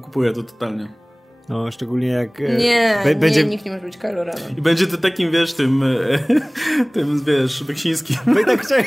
kupuje to totalnie. No, szczególnie jak... E, nie, be, będzie... nie, nikt nie może być Kylo Renem. I będzie to takim, wiesz, tym, e, tym wiesz, Beksińskim. Bo i tak chciałem,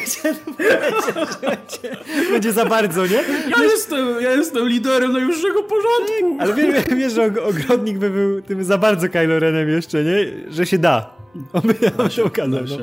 będzie, będzie za bardzo, nie? Ja jestem, ja jestem liderem najwyższego porządku. Ale wiesz, wiesz, że Ogrodnik by był tym za bardzo Kylo Renem jeszcze, nie? Że się da. On by on się okazał, no.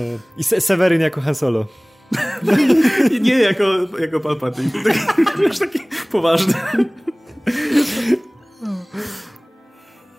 E, I Seweryn jako Han Solo. nie jako, jako Palpatine. Już taki poważny.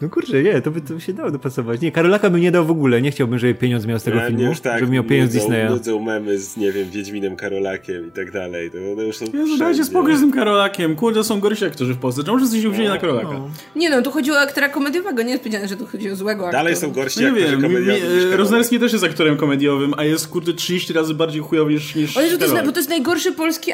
No kurczę, nie, to by, to by się dało dopasować. Nie, Karolaka bym nie dał w ogóle, nie chciałbym, żeby pieniądz miał z tego ja, filmu, już tak, żeby miał pieniądz nudzą, Disneya. Nudzą memy z, nie wiem, Wiedźminem Karolakiem i tak dalej. To, to już są Jezu, dajcie spokój z tym Karolakiem. Kurde, są gorsi aktorzy w Polsce. Czemu wszyscy się wzięli no, na Karolaka? No. Nie no, tu chodzi o aktora komediowego, nie jest powiedziane, że tu chodzi o złego aktora. Dalej są gorsi no, aktorzy komediowi Roznerski też jest aktorem komediowym, a jest, kurde, 30 razy bardziej chujowy niż, niż Ale to jest, bo to jest najgorszy polski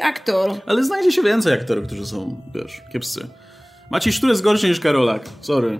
aktor. Ale znajdzie się więcej aktorów, którzy są, wiesz, kiepscy. Maciej Sztur jest gorszy niż Karolak. Sorry.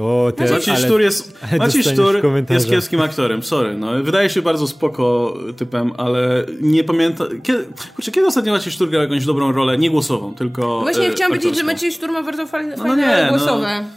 O, też, Maciej ale, Sztur, jest, Maciej Sztur jest kiepskim aktorem, sorry. No. Wydaje się bardzo spoko typem, ale nie pamiętam... Kiedy, kurczę, kiedy ostatnio Maciej Sztur grał jakąś dobrą rolę? Nie głosową, tylko no Właśnie e, chciałam powiedzieć, że Maciej Sztur ma bardzo fajne, no, no nie, no. głosowe. No.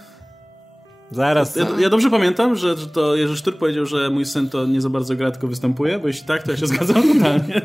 Zaraz. Ja, ja, dobrze pamiętam, że, że to Jerzy Sztur powiedział, że mój syn to nie za bardzo gra, tylko występuje, bo jeśli tak, to ja się zgadzam totalnie.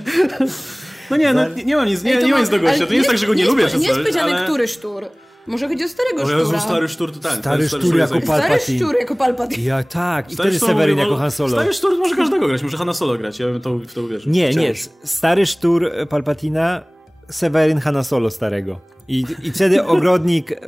No nie, no, nie, nie mam nic, nie, nie, nie ma nic do gościa. To nie jest tak, że go nie, nie lubię. Nie jest powiedziane, ale... który Sztur. Może chodzi o starego o Jezu, stary sztur to tak. Stary, stary sztur jako Palpatine. Stary sztur jako Palpatine. Ja tak. I stary wtedy Seweryn jako Han Solo. Stary sztur może każdego grać, może Han Solo grać. Ja bym to, w to uwierzył. Nie, nie. Stary sztur Palpatina, Seweryn Han Solo starego. I, I wtedy ogrodnik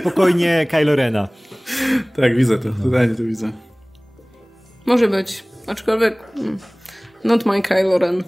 spokojnie Kylo Rena. Tak, widzę to. Totalnie to widzę. Może być. Aczkolwiek... Mm, not my Kylo Ren.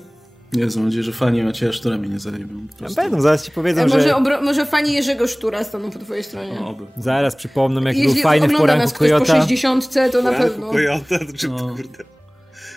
Nie, mam nadzieję, że fani Macieja Sztura mnie nie zajebią. Ja będą, zaraz ci powiedzą, może, że... Obro, może fani Jerzego Sztura staną po twojej stronie. No, oby. Zaraz przypomną, jak Jeśli był fajny w poranku Kojota. po 60 to na pewno. Kojota, to czy, no. kurde.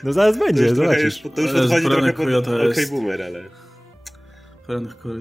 No zaraz będzie, to zobaczysz. to już podchodzi trochę pod OK Boomer, ale...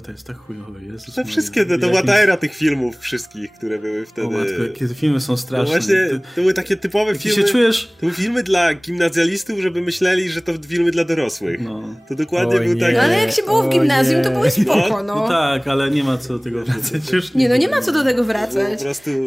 To jest tak chujowy, Jezus To wszystkie, to, to była ta era tych filmów wszystkich, które były wtedy. O matko, jakie te filmy są straszne. No właśnie, to były takie typowe filmy. się czujesz? To były filmy dla gimnazjalistów, żeby myśleli, że to filmy dla dorosłych. No. To dokładnie był tak. No ale jak się było w gimnazjum, to były spoko, no. no. tak, ale nie ma co do tego wracać już. Nie, no nie ma co do tego wracać.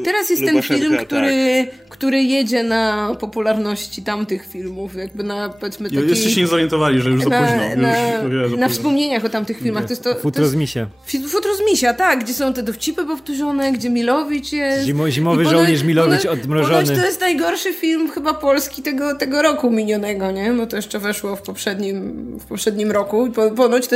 Teraz jest ten film, który, tak. który jedzie na popularności tamtych filmów, jakby na powiedzmy taki... Jeszcze się nie zorientowali, że już za późno. Na, już, na wspomnieniach o tamtych filmach. To jest to, Futro z misia. Futro z misia, tak, gdzie są te dowcipy powtórzone, gdzie Milowicz jest. Zimo, zimowy ponoć, żołnierz Milowicz ponoć, odmrożony. Ponoć to jest najgorszy film chyba polski tego, tego roku minionego, nie? No to jeszcze weszło w poprzednim, w poprzednim roku. Ponoć to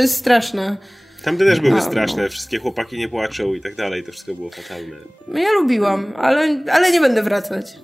jest straszne. Tamte też były A, straszne, no. wszystkie chłopaki nie płaczą i tak dalej, to wszystko było fatalne. No ja lubiłam, ale, ale nie będę wracać.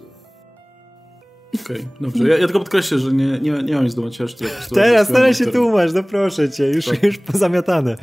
Okej, okay, dobrze. Ja, ja, tylko podkreślę, że nie, nie, nie mam nic do Macieja Teraz, teraz się tłumacz, no proszę cię, już, tak. już pozamiatane.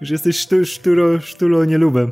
Już jesteś sztu, szturo, sztulo nielubem.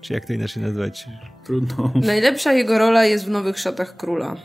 Czy jak to inaczej nazwać? Trudno. Najlepsza jego rola jest w Nowych Szatach Króla.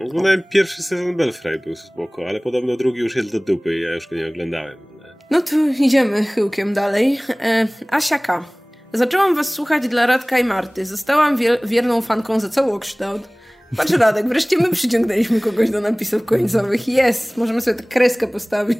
Oglądałem pierwszy sezon Belfry, był spoko, ale podobno drugi już jest do dupy i ja już go nie oglądałem. Ale... No to idziemy chyłkiem dalej. E, Asiaka. Zaczęłam was słuchać dla Radka i Marty. Zostałam wierną fanką za całokształt. Patrz Radek, wreszcie my przyciągnęliśmy kogoś do napisów końcowych. Jest, możemy sobie tę kreskę postawić.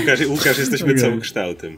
Łukasz, Łukasz jesteśmy okay. całym kształtem.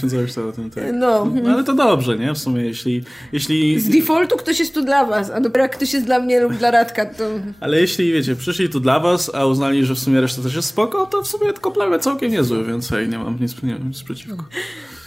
Się cały kształtem, tak. No. no. Ale to dobrze, nie? W sumie, jeśli, jeśli... Z defaultu ktoś jest tu dla was, a dopiero jak ktoś jest dla mnie lub dla Radka, to... Ale jeśli, wiecie, przyszli tu dla was, a uznali, że w sumie reszta też jest spoko, to w sumie komplement całkiem niezły, więc hej, nie mam nic, nie mam nic przeciwko.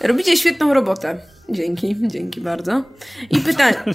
Robicie świetną robotę. Dzięki, dzięki bardzo. I pytanie.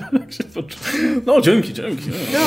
No, dzięki, dzięki. No.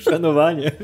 Szanowanie.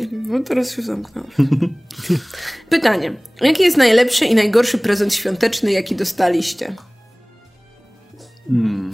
No teraz się zamknąłem. Pytanie. Jaki jest najlepszy i najgorszy prezent świąteczny, jaki dostaliście? Hmm.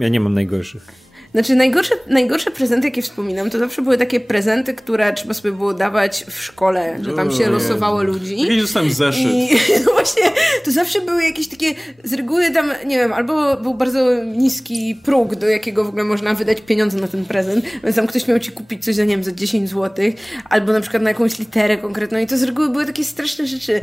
Ja nie mam najgorszych. Znaczy najgorsze, najgorsze prezenty, jakie wspominam, to zawsze były takie prezenty, które trzeba sobie było dawać w szkole, że tam się losowało ludzi. Jakiś dostałem zeszyt. I no właśnie, to zawsze były jakieś takie, z reguły tam, nie wiem, albo był bardzo niski próg, do jakiego w ogóle można wydać pieniądze na ten prezent, więc tam ktoś miał ci kupić coś za, nie wiem, za 10 zł, albo na przykład na jakąś literę konkretną i to z reguły były takie straszne rzeczy,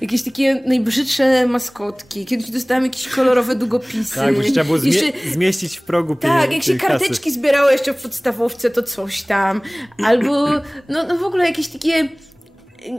jakieś takie najbrzydsze maskotki, kiedyś dostałam jakieś kolorowe długopisy. Tak, bo trzeba było zmie zmieścić w progu Tak, jak się karteczki karteczki zbierało jeszcze w podstawówce, to coś tam. Albo, no, no w ogóle jakieś takie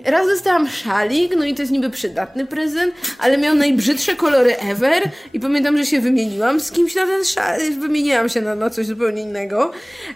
raz dostałam szalik, no i to jest niby przydatny prezent, ale miał najbrzydsze kolory ever i pamiętam, że się wymieniłam z kimś na ten szalik, wymieniłam się na, na coś zupełnie innego.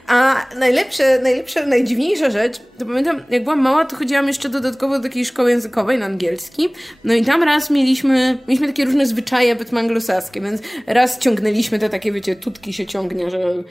A najlepsze, najlepsza, najdziwniejsza rzecz, to pamiętam, jak byłam mała, to chodziłam jeszcze dodatkowo do takiej szkoły językowej na angielski, no i tam raz mieliśmy, mieliśmy takie różne zwyczaje, powiedzmy anglosaskie, więc raz ciągnęliśmy te takie, wiecie, tutki się ciągnie, że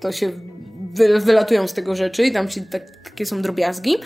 to się wy, wylatują z tego rzeczy i tam się tak, takie są drobiazgi.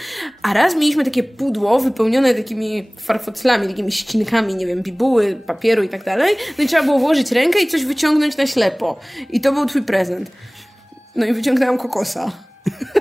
A raz mieliśmy takie pudło wypełnione takimi farfoclami, takimi ścinkami, nie wiem, bibuły, papieru i tak dalej. No i trzeba było włożyć rękę i coś wyciągnąć na ślepo. I to był twój prezent. No i wyciągnęłam kokosa.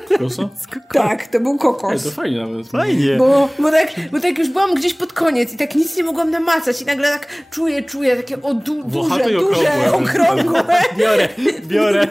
Kokosa? Tak, to był kokos. Ej, to fajnie nawet. Fajnie. Bo, bo, tak, bo tak już byłam gdzieś pod koniec i tak nic nie mogłam namacać i nagle tak czuję, czuję takie o du, duże, duże, okrągłe. Biorę, biorę.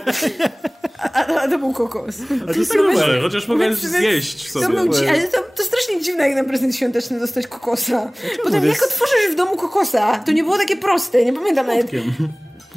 A, a, to był kokos. A to super, chociaż mogę zjeść sobie. To był, ale to, to strasznie dziwne, jak na prezent świąteczny dostać kokosa. Potem jak otworzysz w domu kokosa, to nie było takie proste, nie pamiętam nawet.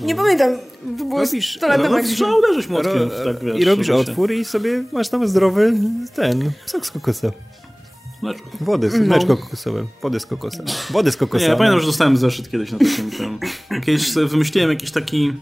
Nie pamiętam, to było robisz, 100 lat temu. No, trzeba uderzyć młotkiem. tak, wiesz, I robisz otwór i sobie masz tam zdrowy ten, sok z kokosa. Mleczko. Wody, no. mleczko kokosowe. Wody z kokosa. Wody z kokosa. Nie, ja pamiętam, że dostałem zeszyt kiedyś na takim tym. Kiedyś wymyśliłem jakiś taki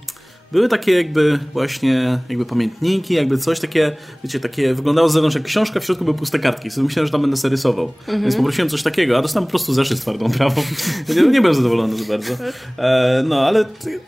były takie jakby właśnie jakby pamiętniki, jakby coś takie, wiecie, takie wyglądało z zewnątrz jak książka, w środku były puste kartki. Sobie myślałem, że tam będę sobie rysował. Mhm. Więc poprosiłem coś takiego, a dostałem po prostu zeszyt z twardą prawą. nie, nie byłem zadowolony za bardzo. E, no, ale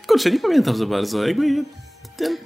kurczę, nie pamiętam za bardzo. Jakby ten...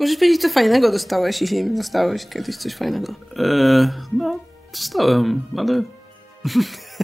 Możesz powiedzieć, co fajnego dostałeś, jeśli dostałeś kiedyś coś fajnego. E, no, dostałem, ale...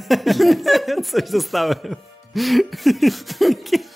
coś dostałem.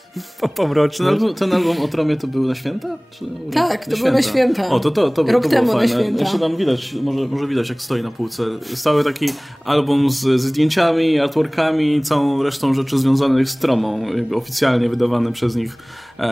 pomroczny. Ten album, ten album o Tromie to był na święta? Czy tak, to było na święta. O, to, to, to, Rok to temu było na fajne. święta. Jeszcze tam widać, może, może widać jak stoi na półce. Jest cały taki album z, ze zdjęciami, artworkami i całą resztą rzeczy związanych z Tromą, jakby oficjalnie wydawany przez nich,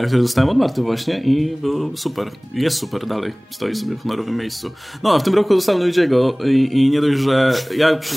który dostałem od Marty właśnie i był super. Jest super dalej. Stoi sobie w honorowym miejscu. No, a w tym roku dostałem Luigiego i, i nie dość, że ja, przy,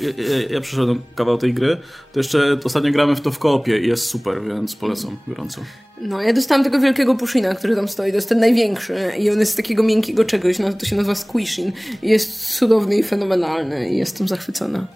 ja, ja, przyszedłem kawał tej gry, to jeszcze ostatnio gramy w to w koopie i jest super, więc polecam gorąco. No, ja dostałam tego wielkiego pushina, który tam stoi. To jest ten największy i on jest z takiego miękkiego czegoś, no, to się nazywa squishin. I jest cudowny i fenomenalny i jestem zachwycona.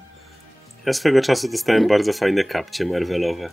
Ja swego czasu dostałem bardzo fajne kapcie Marvelowe.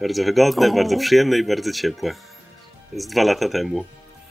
Bardzo wygodne, bardzo przyjemne i bardzo ciepłe. Z dwa lata temu.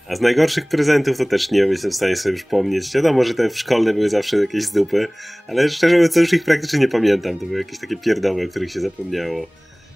A z najgorszych prezentów to też nie jestem w stanie sobie przypomnieć. Wiadomo, że te szkolne były zawsze jakieś z dupy, ale szczerze mówiąc, już ich praktycznie nie pamiętam. To były jakieś takie pierdoły, o których się zapomniało.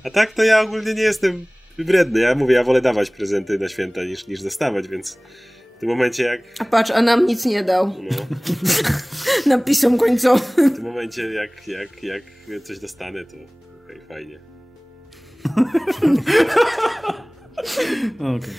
A tak to ja ogólnie nie jestem wybredny. Ja mówię, ja wolę dawać prezenty na święta niż, niż dostawać, więc w tym momencie jak... A patrz, a nam nic nie dał. No. Napisom końcowym. W tym momencie jak, jak, jak coś dostanę, to okej, okay, fajnie. Okay.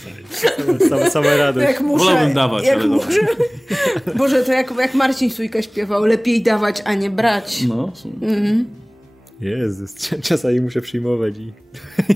Same, same radość. Jak muszę, Wolałbym dawać, jak ale muszę. Boże, to jak, jak Marcin Sujka śpiewał, lepiej dawać, a nie brać. No, mhm. Jezus, czasami muszę przyjmować i...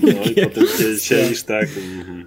No i potem się siedzisz tak, mm,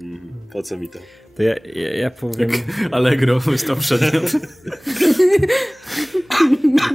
mm, po co mi to? To ja, ja, ja powiem... Jak Allegro przedmiot.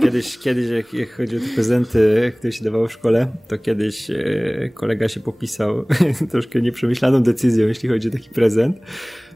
Kiedyś, kiedyś jak, jak chodzi o te prezenty, które się dawało w szkole, to kiedyś e, kolega się popisał troszkę nieprzemyślaną decyzją, jeśli chodzi o taki prezent,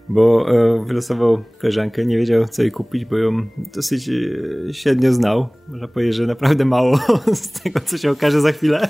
bo e, wylosował koleżankę, nie wiedział co jej kupić, bo ją dosyć e, średnio znał. Można powiedzieć, że naprawdę mało z tego, co się okaże za chwilę.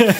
Nie?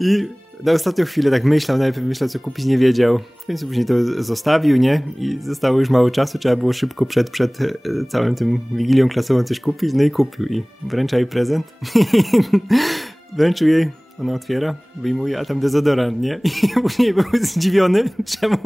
I na ostatnią chwilę tak myślał, najpierw myślał, co kupić, nie wiedział. W końcu później to zostawił, nie? I zostało już mało czasu, trzeba było szybko przed, przed całym tym wigilią klasową coś kupić, no i kupił. I wręcza jej prezent. Wręczył jej, ona otwiera, wyjmuje, a tam dezodorant, nie? I później był zdziwiony, czemu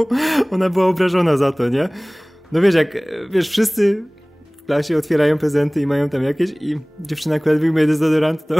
ona była obrażona za to, nie? No wiesz, jak, wiesz, wszyscy klasie otwierają prezenty i mają tam jakieś i dziewczyna akurat wyjmuje dezodorant, to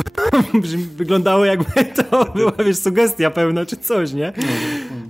wyglądało jakby to była, wiesz, sugestia pełna czy coś, nie?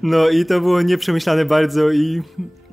No i to było nieprzemyślane bardzo i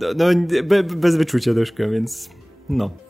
no, no be, bez wyczucia troszkę, więc no.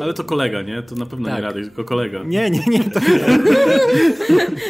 Ale to kolega, nie? To na pewno tak. nie Radek, tylko kolega. Nie, nie, nie. To...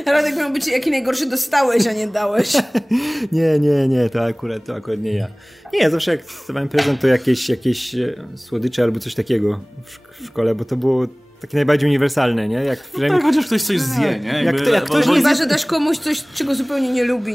Radek miał być jaki najgorszy dostałeś, a nie dałeś. nie, nie, nie, to akurat, to akurat nie ja. Nie, zawsze jak dostawałem prezent, to jakieś, jakieś słodycze albo coś takiego w szkole, bo to było takie najbardziej uniwersalne, nie? Jak, no tak, chociaż ktoś coś zje, nie? Jak, to, jak ktoś nie Chyba, że dasz komuś coś, czego zupełnie nie lubi.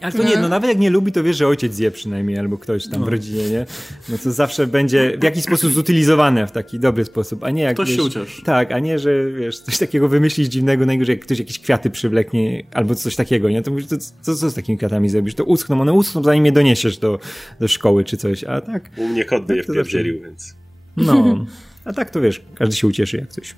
Ale to nie, no nawet jak nie lubi, to wiesz, że ojciec zje przynajmniej, albo ktoś tam no. w rodzinie, nie? No to zawsze będzie w jakiś sposób zutylizowane w taki dobry sposób, a nie jak... Ktoś wiesz, się uciesz. Tak, a nie, że wiesz, coś takiego wymyślić dziwnego, najgorzej jak ktoś jakieś kwiaty przywleknie, albo coś takiego, nie? To mówisz, to, co, co z takimi kwiatami zrobisz? To uschną, one uschną, zanim je doniesiesz do, do szkoły czy coś, a tak... U mnie kot by tak je wpierdzielił, więc... No... A tak to wiesz, każdy się ucieszy jak coś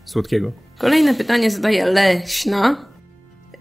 słodkiego. Kolejne pytanie zadaje Leśna.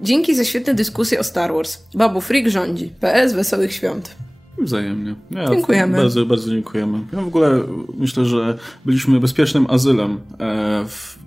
Dzięki za świetne dyskusje o Star Wars. Babu Freak rządzi. PS Wesołych Świąt. Wzajemnie. Ja, dziękujemy. Bardzo, bardzo dziękujemy. Ja w ogóle myślę, że byliśmy bezpiecznym azylem e, w,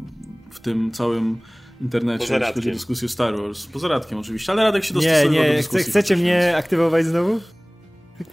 w tym całym internecie, jeśli chodzi o dyskusję Star Wars. Poza Radkiem oczywiście, ale Radek się dostosował Nie, nie, do dyskusji. chcecie mnie aktywować znowu?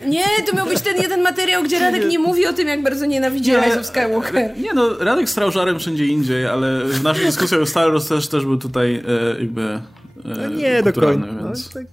Nie, to miał być ten jeden materiał, gdzie Radek nie mówi o tym, jak bardzo nienawidzi Rise of Skywalker. Nie no, Radek strał żarem wszędzie indziej, ale w naszej dyskusji o Star Wars też, też był tutaj e, jakby no nie do końca. Więc, no, tak...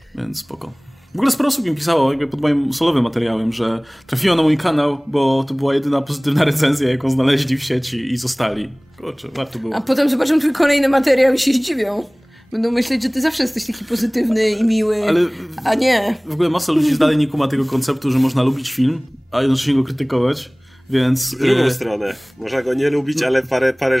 więc spoko. W ogóle sporo osób mi pisało jakby pod moim solowym materiałem, że trafiło na mój kanał, bo to była jedyna pozytywna recenzja, jaką znaleźli w sieci i zostali. Kurczę, warto było. A potem zobaczą twój kolejny materiał i się zdziwią. Będą myśleć, że ty zawsze jesteś taki pozytywny i miły, Ale a nie. W ogóle masa ludzi dalej nie kuma tego konceptu, że można lubić film, a jednocześnie go krytykować. Więc, w drugą e... stronę. Można go nie lubić, ale parę, parę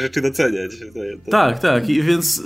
rzeczy doceniać. To, to... Tak, tak. I więc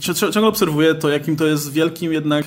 ciągle obserwuję to, jakim to jest wielkim jednak,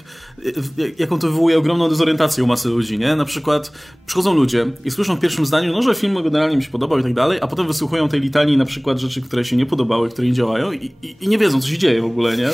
jaką to wywołuje ogromną dezorientację u masy ludzi, nie? Na przykład przychodzą ludzie i słyszą w pierwszym zdaniu, no, że film generalnie mi się podobał i tak dalej, a potem wysłuchują tej litanii na przykład rzeczy, które się nie podobały, które nie działają i, i, i nie wiedzą, co się dzieje w ogóle, nie?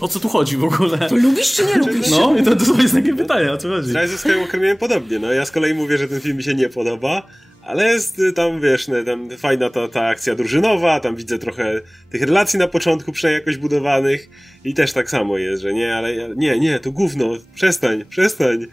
O co tu chodzi w ogóle? To lubisz czy nie lubisz? No i to, to jest takie pytanie, o co chodzi? Z Rise of Skywalker miałem podobnie, no ja z kolei mówię, że ten film mi się nie podoba, ale jest y, tam, wiesz, ne, tam fajna ta, ta akcja drużynowa, tam widzę trochę tych relacji na początku przynajmniej jakoś budowanych i też tak samo jest, że nie, ale ja, nie, nie, to gówno, przestań, przestań,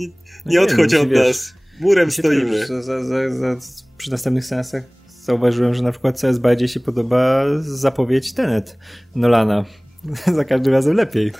nie, nie odchodź od wiesz, nas, murem stoimy. Za, za, za, przy następnych sensach zauważyłem, że na przykład coraz bardziej się podoba zapowiedź Tenet Nolana. za każdym razem lepiej.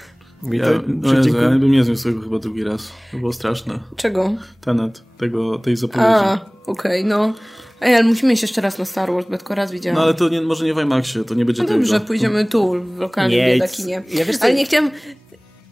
Ja, no Jezu, ja bym nie zniósł tego chyba drugi raz. To było straszne. Czego? Tenet, tego, tej zapowiedzi. A, okej, okay, no. Ej, ale musimy iść jeszcze raz na Star Wars, bo tylko raz widziałam. No ale to nie, może nie w IMAXie, to nie będzie no dobrze, pójdziemy tu, w lokalnym biedakinie. Ja wiesz, ale nie chciałam...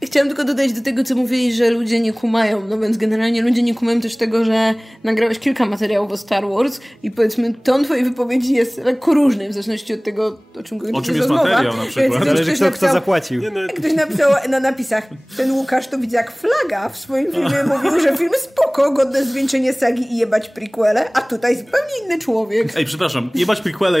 Chciałam tylko dodać do tego, co mówili, że ludzie nie kumają. No więc generalnie ludzie nie kumają też tego, że nagrałeś kilka materiałów o Star Wars i powiedzmy ton twojej wypowiedzi jest lekko różny w zależności od tego, o czym O czym jest materiał na przykład. Zależy kto, napisał, kto zapłacił. Nie, no. Ktoś napisał na napisach, ten Łukasz to widzę jak flaga w swoim filmie mówił, że film spoko, godne zwieńczenie sagi i jebać prequele, a tutaj zupełnie inny człowiek. Ej, przepraszam, jebać prequele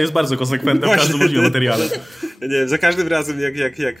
jest bardzo konsekwentne w każdym możliwym materiale. Nie za każdym razem jak, jak, jak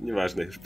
nieważne, już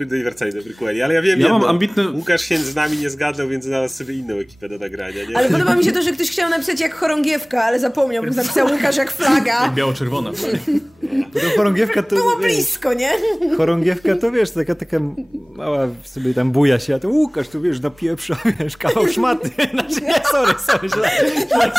do prequeli, ale ja wiem, ja mam ambitny... Łukasz się z nami nie zgadał, więc znalazł sobie inną ekipę do nagrania, nie? Ale podoba mi się to, że ktoś chciał napisać jak chorągiewka, ale zapomniał, bo napisał Łukasz jak flaga. Biało-czerwona. To chorągiewka to... Było blisko, nie? Chorągiewka to wiesz, taka, taka mała sobie tam buja się, a to Łukasz, tu wiesz, na pieprza, wiesz, kawał szmaty. Znaczy, nie, sorry, sorry. sorry.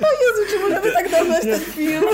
O Jezu, czy możemy tak nazwać ten film?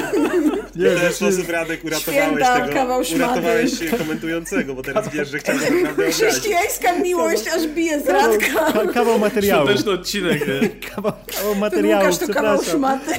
Nie, w ten sposób Radek uratowałeś Święta, tego, uratowałeś komentującego, bo teraz wiesz, że chciałbym naprawdę Chrześcijańska miłość aż bije z Radka. Kawał, kawał materiału. Świąteczny odcinek. kawał, kawał materiału, Łukasz to kawał szmaty.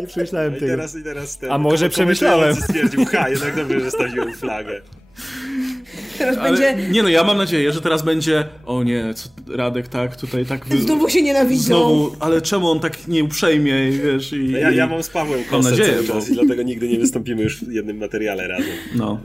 nie przemyślałem tego. I teraz, i teraz ten, A może przemyślałem. stwierdził, ha, jednak dobrze, że stawiłem flagę. Teraz Ale, będzie... Nie no, ja mam nadzieję, że teraz będzie o nie, co, Radek tak, tutaj tak... Wy... Znowu się nienawidzą. Znowu, ale czemu on tak nieuprzejmie, wiesz, i... Ja, ja mam z Pawłem kosę nadzieję, cały czas bo... i dlatego nigdy nie wystąpimy już w jednym materiale razem. No.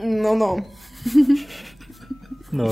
No, no. No.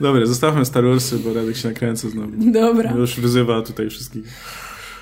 Dobra, zostawmy Star Warsy, bo Radek się nakręca znowu. Dobra. Już wyzywa tutaj wszystkich.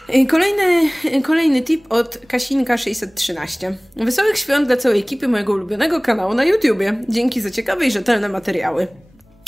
Kolejny, kolejny tip od Kasinka613. Wesołych świąt dla całej ekipy mojego ulubionego kanału na YouTubie. Dzięki za ciekawe i rzetelne materiały.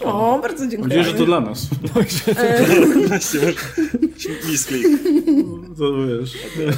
O, bardzo dziękuję. Nadzieję, że to dla nas. Właśnie, misklik. To wiesz.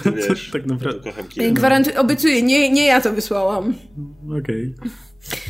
To, wiesz, tak naprawdę. Kocham Gwarantuję, obiecuję, nie, nie ja to wysłałam. Okej. Okay.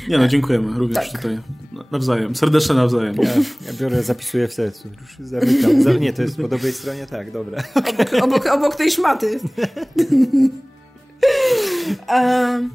Nie no, dziękujemy również tak. tutaj. Nawzajem, serdeczne nawzajem. Ja, ja biorę, zapisuję w sercu. Już zamykam. Za, nie, to jest po dobrej stronie? Tak, dobra. Obok, obok, obok tej szmaty. um,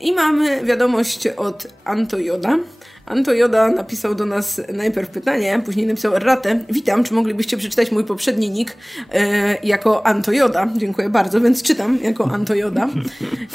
I mamy wiadomość od Anto Joda. Anto Joda napisał do nas najpierw pytanie, później napisał ratę. Witam, czy moglibyście przeczytać mój poprzedni nick e, jako Anto Joda? Dziękuję bardzo, więc czytam jako Anto Joda.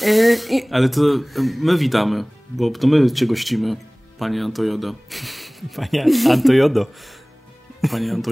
E, i... Ale to my witamy, bo to my cię gościmy, panie Anto Joda. Panie Anto Jodo. Panie Anto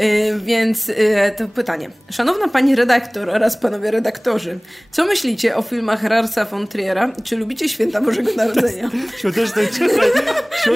Y, więc y, to pytanie. Szanowna pani redaktor oraz panowie redaktorzy, co myślicie o filmach Rarsa von Triera? Czy lubicie Święta Bożego Narodzenia? Świąteczny odcinek.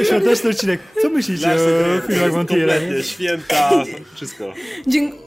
Świąteczny odcinek. Co myślicie o filmach von Triera? Święta, wszystko.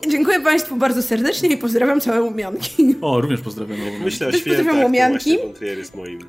dziękuję państwu bardzo serdecznie i pozdrawiam całe Łomianki. O, również pozdrawiam Myślę o świętach, pozdrawiam Łomianki.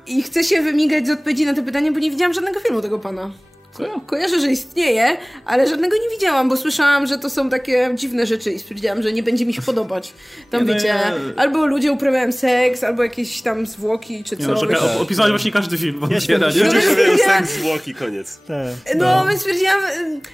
I chcę się wymigać z odpowiedzi na to pytanie, bo nie widziałam żadnego filmu tego pana. Ko kojarzę, że istnieje, ale żadnego nie widziałam, bo słyszałam, że to są takie dziwne rzeczy i stwierdziłam, że nie będzie mi się podobać. Tam nie, wiecie, no, ja... albo ludzie uprawiają seks, albo jakieś tam zwłoki, czy nie, co. No, czekaj, opisałeś właśnie każdy film. Ja się Ludzie uprawiają seks, zwłoki, koniec. Tak, no, no, więc stwierdziłam,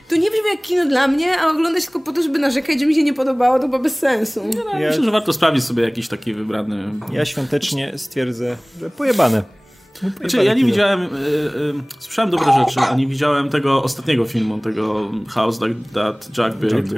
to nie brzmi jak kino dla mnie, a oglądać tylko po to, żeby narzekać, że mi się nie podobało, to chyba bez sensu. No, ja... Myślę, że warto sprawdzić sobie jakiś taki wybrany... Ja świątecznie stwierdzę, że pojebane. Znaczy, ja nie widziałem, y, y, słyszałem dobre rzeczy, a nie widziałem tego ostatniego filmu, tego House That, that Jack Built,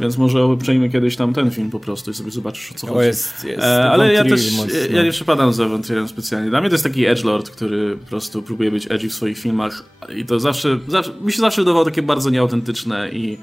więc może przejmę kiedyś tam ten film po prostu i sobie zobaczysz o co chodzi. Jest, jest. E, ale ja też, ja nie przepadam za Von specjalnie. Dla mnie to jest taki edgelord, który po prostu próbuje być edgy w swoich filmach i to zawsze, zawsze mi się zawsze wydawało takie bardzo nieautentyczne i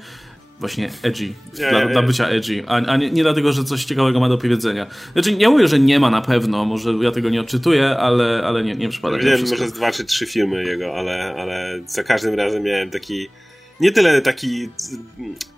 właśnie edgy, nie, dla, dla bycia edgy, a, a nie, nie, dlatego, że coś ciekawego ma do powiedzenia. Znaczy, nie mówię, że nie ma na pewno, może ja tego nie odczytuję, ale, ale nie, nie przypada. Wiem, może z dwa czy trzy filmy jego, ale, ale za każdym razem miałem taki, nie tyle taki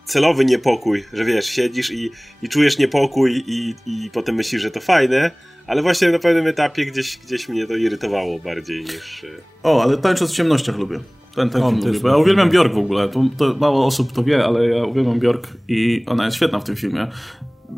celowy niepokój, że wiesz, siedzisz i, i czujesz niepokój i, i potem myślisz, że to fajne, ale właśnie na pewnym etapie gdzieś, gdzieś mnie to irytowało bardziej niż... O, ale tańcząc w ciemnościach lubię. Ten, ten film lubię, bo ja uwielbiam Bjork w ogóle. To, to, mało osób to wie, ale ja uwielbiam Bjork i ona jest świetna w tym filmie.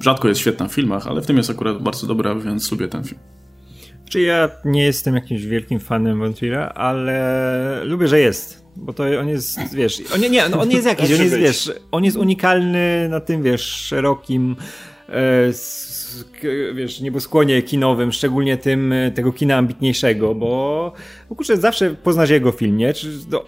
Rzadko jest świetna w filmach, ale w tym jest akurat bardzo dobra, więc lubię ten film. Czy ja nie jestem jakimś wielkim fanem Montreala, ale lubię, że jest. Bo to on jest, wiesz, on, nie, no on jest jakiś, on jest, wiesz, on jest unikalny na tym, wiesz, szerokim e, wiesz, nieboskłonie kinowym, szczególnie tym e, tego kina ambitniejszego, bo, kurczę, zawsze poznasz jego film, nie?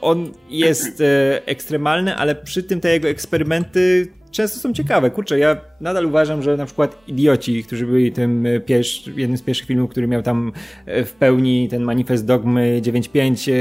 On jest e, ekstremalny, ale przy tym te jego eksperymenty często są ciekawe. Kurczę, ja nadal uważam, że na przykład Idioci, którzy byli tym e, pierwszy, jednym z pierwszych filmów, który miał tam e, w pełni ten manifest dogmy 9.5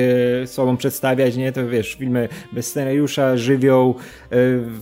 e, sobą przedstawiać, nie? To wiesz, filmy bez scenariusza, żywioł,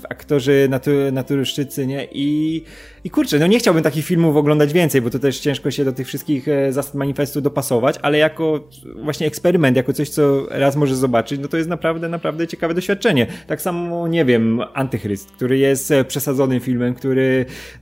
aktorzy natu, naturszczycy, nie? I i kurczę, no nie chciałbym takich filmów oglądać więcej, bo to też ciężko się do tych wszystkich zasad manifestu dopasować, ale jako właśnie eksperyment, jako coś, co raz może zobaczyć, no to jest naprawdę, naprawdę ciekawe doświadczenie. Tak samo, nie wiem, Antychryst, który jest przesadzonym filmem, który,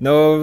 no,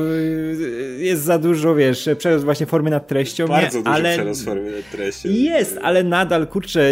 jest za dużo, wiesz, przerost właśnie formy nad treścią. Bardzo nie, dużo ale... przerost formy nad treścią. Jest, ale nadal, kurczę,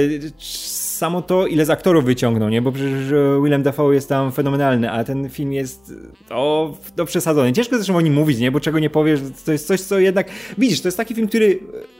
samo to, ile z aktorów wyciągnął, nie? Bo przecież e, Willem Dafoe jest tam fenomenalny, a ten film jest o, do przesadzony. Ciężko zresztą o nim mówić, nie? Bo czego nie powiesz, to jest coś, co jednak... Widzisz, to jest taki film, który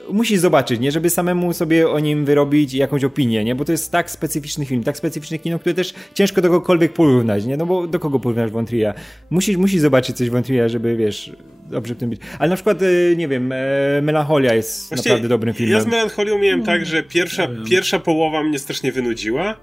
e, musisz zobaczyć, nie? Żeby samemu sobie o nim wyrobić jakąś opinię, nie? Bo to jest tak specyficzny film, tak specyficzne kino, które też ciężko do kogokolwiek porównać, nie? No bo do kogo porównasz Wątria? Musisz, musisz zobaczyć coś Wątria, żeby, wiesz, dobrze w tym być. Ale na przykład, e, nie wiem, Melancholia jest Właśnie naprawdę dobrym filmem. Ja z Melancholią miałem tak, że pierwsza, pierwsza połowa mnie strasznie wynudziła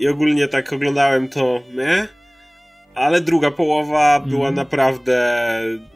i ogólnie tak oglądałem to me, ale druga połowa była mm. naprawdę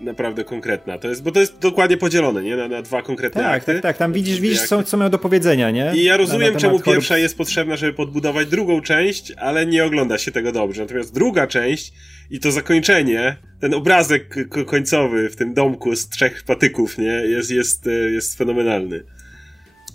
naprawdę konkretna. To jest, bo to jest dokładnie podzielone, nie? Na, na dwa konkretne tak, akty. Tak, tak, tam widzisz, widzisz co, co miał do powiedzenia, nie? I ja rozumiem, czemu pierwsza jest potrzebna, żeby podbudować drugą część, ale nie ogląda się tego dobrze. Natomiast druga część i to zakończenie, ten obrazek końcowy w tym domku z trzech patyków, nie? Jest, jest, jest fenomenalny.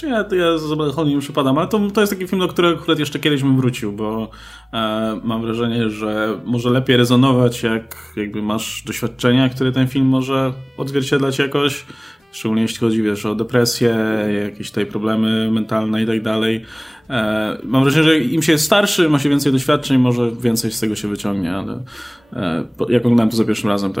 Czy ja, ja z nie przypadam, ale to, to jest taki film, do którego akurat jeszcze kiedyś bym wrócił, bo e, mam wrażenie, że może lepiej rezonować, jak jakby masz doświadczenia, które ten film może odzwierciedlać jakoś, szczególnie jeśli chodzi, wiesz, o depresję, jakieś tutaj problemy mentalne i tak dalej. E, mam wrażenie, że im się jest starszy, ma się więcej doświadczeń, może więcej z tego się wyciągnie, ale e, jak oglądałem to za pierwszym razem, to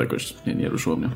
jakoś nie, nie ruszyło mnie.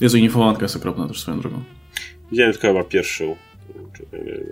Jezu, i Niefołanka jest okropna też swoją drogą. Widziałem tylko chyba pierwszą.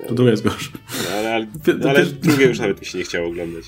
To druga jest gorsza. No, ale, ale, ale drugie już nawet mi się nie chciało oglądać.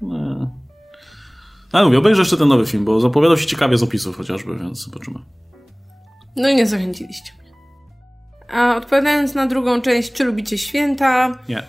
No. Ale mówię, obejrzę jeszcze ten nowy film, bo zapowiadał się ciekawie z opisów chociażby, więc zobaczymy. No i nie zachęciliście mnie. A odpowiadając na drugą część, czy lubicie święta? Nie.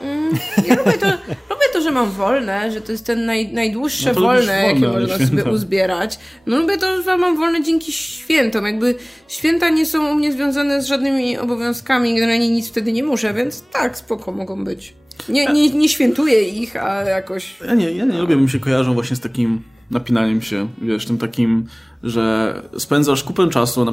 Mm, ja lubię to, lubię to, że mam wolne, że to jest ten naj, najdłuższe no wolne, jakie można święta. sobie uzbierać. No lubię to, że mam wolne dzięki świętom. Jakby święta nie są u mnie związane z żadnymi obowiązkami, generalnie nic wtedy nie muszę, więc tak, spoko mogą być. Nie, nie, nie świętuję ich, a jakoś... Ja nie, ja nie lubię, mi się kojarzą właśnie z takim napinaniem się, wiesz, tym takim, że spędzasz kupę czasu na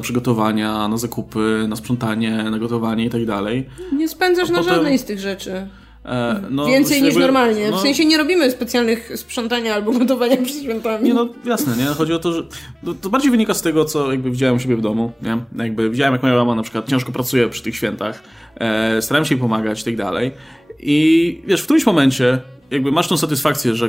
przygotowania, na zakupy, na sprzątanie, na gotowanie i tak dalej. Nie spędzasz na potem... żadnej z tych rzeczy. E, no, Więcej niż normalnie. No, w sensie nie robimy specjalnych sprzątania albo gotowania przed świętami. Nie, no jasne, nie? Chodzi o to, że to, to, bardziej wynika z tego, co jakby widziałem u siebie w domu, nie? Jakby widziałem, jak moja mama na przykład ciężko pracuje przy tych świętach, e, starałem się jej pomagać i tak dalej. I wiesz, w którymś momencie jakby masz tą satysfakcję, że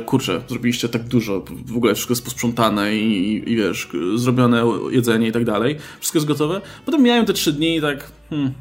kurczę, zrobiliście tak dużo, w ogóle wszystko jest posprzątane i, i, i wiesz, zrobione jedzenie i tak dalej, wszystko jest gotowe. Potem miałem te trzy dni i tak, hmm,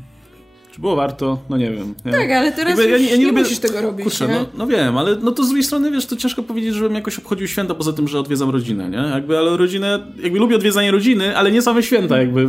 czy było warto? No nie wiem. Tak, ale teraz Jakby, ja, ja nie, nie, lubię... musisz tego robić. Kurczę, no, no, wiem, ale no to z drugiej strony, wiesz, to ciężko powiedzieć, żebym jakoś obchodził święta poza tym, że odwiedzam rodzinę, nie? Jakby, ale rodzinę, jakby lubię odwiedzanie rodziny, ale nie same święta, jakby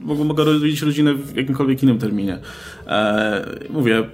mogę, mogę rodzić rodzinę w jakimkolwiek innym terminie. Eee, mówię,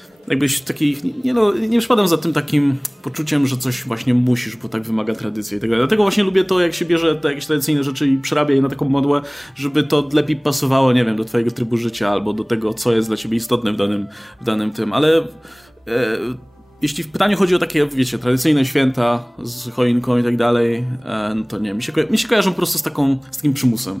jakbyś taki, nie, no, nie przypadam za tym takim poczuciem, że coś właśnie musisz, bo tak wymaga tradycji i tak dalej. Dlatego właśnie lubię to, jak się bierze te jakieś tradycyjne rzeczy i przerabia je na taką modłę, żeby to lepiej pasowało, nie wiem, do twojego trybu życia albo do tego, co jest dla ciebie istotne w danym, w danym tym, ale... E, jeśli w pytaniu chodzi o takie, wiecie, tradycyjne święta z choinką i tak dalej, e, no to nie, mi się, mi się kojarzą po prostu z, taką, z takim przymusem.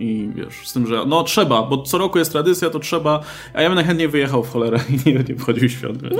I wiesz, z tym, że no trzeba, bo co roku jest tradycja, to trzeba, a ja bym najchętniej wyjechał w cholerę i nie, nie wchodził świąt, więc...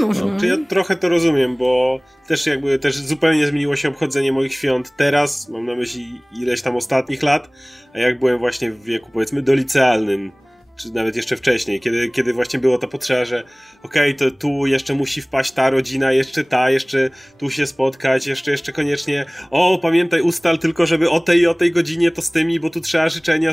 No, no. ja trochę to rozumiem, bo też jakby też zupełnie zmieniło się obchodzenie moich świąt teraz, mam na myśli ileś tam ostatnich lat, a jak byłem właśnie w wieku powiedzmy dolicealnym, czy nawet jeszcze wcześniej, kiedy, kiedy właśnie było to potrzeba, że okej, okay, to tu jeszcze musi wpaść ta rodzina, jeszcze ta, jeszcze tu się spotkać, jeszcze, jeszcze koniecznie, o, pamiętaj, ustal tylko, żeby o tej o tej godzinie to z tymi, bo tu trzeba życzenia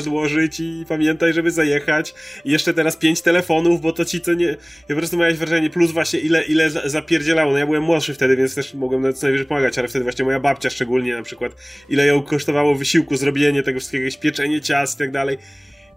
złożyć i pamiętaj, żeby zajechać. I jeszcze teraz pięć telefonów, bo to ci co nie... Ja po prostu miałeś wrażenie, plus właśnie ile, ile zapierdzielało, no ja byłem młodszy wtedy, więc też mogłem nawet co najwyżej pomagać, ale wtedy właśnie moja babcia szczególnie na przykład, ile ją kosztowało wysiłku zrobienie tego wszystkiego, jakieś pieczenie ciast i tak dalej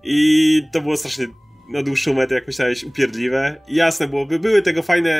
i to było strasznie na dłuższą metę, jak myślałeś, upierdliwe. Jasne było, by były tego fajne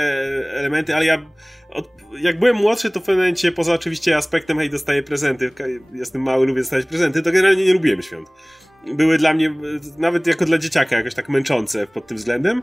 elementy, ale ja od, jak byłem młodszy, to w pewnym momencie, poza oczywiście aspektem, hej, dostaję prezenty, jestem mały, lubię dostawać prezenty, to generalnie nie lubiłem świąt. Były dla mnie, nawet jako dla dzieciaka, jakoś tak męczące pod tym względem.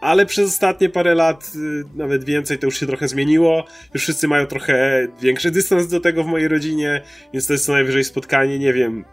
Ale przez ostatnie parę lat, y, nawet więcej, to już się trochę zmieniło. Już wszyscy mają trochę większy dystans do tego w mojej rodzinie, więc to jest co najwyżej spotkanie, nie wiem,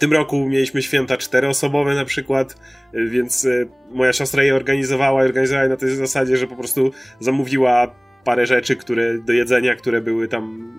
tym roku mieliśmy święta czteroosobowe na przykład, y, więc y, moja siostra je organizowała i organizowała je na tej zasadzie, że po prostu zamówiła parę rzeczy, które do jedzenia, które były tam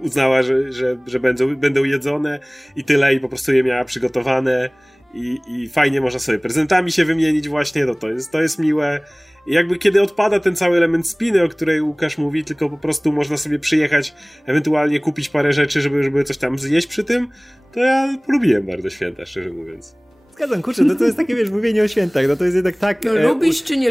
y, uznała, że, że, że będą, będą jedzone i tyle i po prostu je miała przygotowane i, i fajnie można sobie prezentami się wymienić właśnie, no to jest, to jest miłe i jakby kiedy odpada ten cały element spiny, o której Łukasz mówi, tylko po prostu można sobie przyjechać, ewentualnie kupić parę rzeczy, żeby, żeby coś tam zjeść przy tym, to ja polubiłem bardzo święta, szczerze mówiąc. Zgadzam, kurczę, no to jest takie, wiesz, mówienie o świętach, no to jest jednak tak... No, e, lubisz czy nie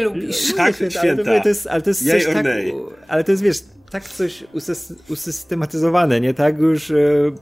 lubisz? Tak, święta, święta. Ale to, jest, ale to jest coś tak, ale to jest, wiesz, tak coś usystematyzowane, nie? Tak już e,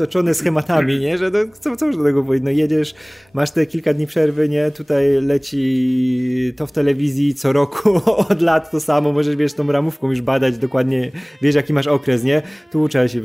otoczony schematami, nie? Że co, co do tego powiedzieć? No jedziesz, masz te kilka dni przerwy, nie? Tutaj leci to w telewizji co roku od lat to samo, możesz, wiesz, tą ramówką już badać dokładnie, wiesz, jaki masz okres, nie? Tu trzeba się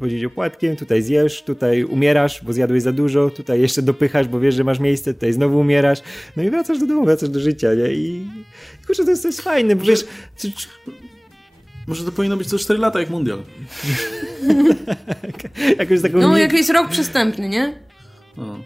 podzielić opłatkiem, tutaj zjesz, tutaj umierasz, bo zjadłeś za dużo, tutaj jeszcze dopychasz, bo wiesz, że masz miejsce, tutaj znowu umierasz, no i wracasz do domu, wracasz do życia, nie? I kurczę, to jest, to jest fajne, bo wiesz... Może to powinno być co 4 lata jak mundial. Jakoś taką no, nie... jakiś rok przestępny, nie? No.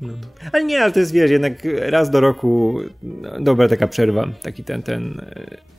No. Ale nie, ale to jest, wiesz, jednak raz do roku no, dobra taka przerwa, taki ten, ten,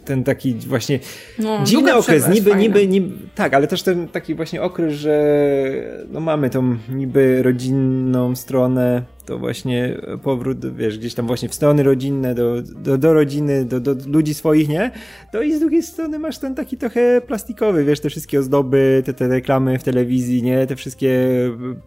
ten taki właśnie no, dziwny okres, niby, niby, niby, tak, ale też ten taki właśnie okres, że no mamy tą niby rodzinną stronę, to właśnie powrót, wiesz, gdzieś tam właśnie w strony rodzinne, do, do, do rodziny, do, do ludzi swoich, nie? To i z drugiej strony masz ten taki trochę plastikowy, wiesz, te wszystkie ozdoby, te, te reklamy w telewizji, nie? Te wszystkie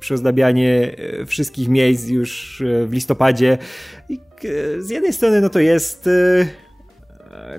przyozdabianie e, wszystkich miejsc już e, w listopadzie. I e, z jednej strony, no to jest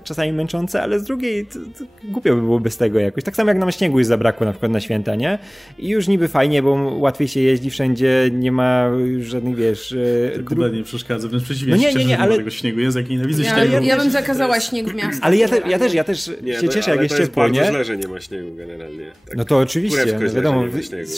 czasami męczące, ale z drugiej to, to głupio by było bez tego jakoś. Tak samo jak nam śniegu już zabrakło na przykład na święta, nie? I już niby fajnie, bo łatwiej się jeździ wszędzie, nie ma już żadnych, wiesz... Tylko dru... nie przeszkadza, wręcz przeciwnie, no nie, nie, nie, ale... tego śniegu jest, jak nienawidzę ja, śniegu. Ja, ja bym zakazała śnieg w miastach. Ale ja, te, ja też, ja też nie, się cieszę, jak jest ciepło, nie? źle, że nie ma śniegu generalnie. Tak no to oczywiście, no wiadomo,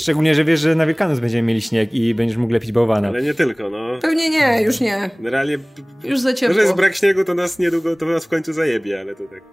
szczególnie, że wiesz, że na Wielkanoc będziemy mieli śnieg i będziesz mógł lepić bałwana. Ale nie tylko, no. Pewnie nie, już nie. Generalnie... Już za ciepło. Może jest brak śniegu, to nas niedługo, to nas w końcu zajebie, ale to tak.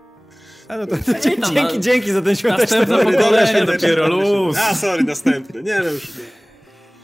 A no to, to dzięki, dzięki, dzięki za ten świąteczny Następne pokolenie dopiero, luz. A, sorry, następny. Nie, no już nie.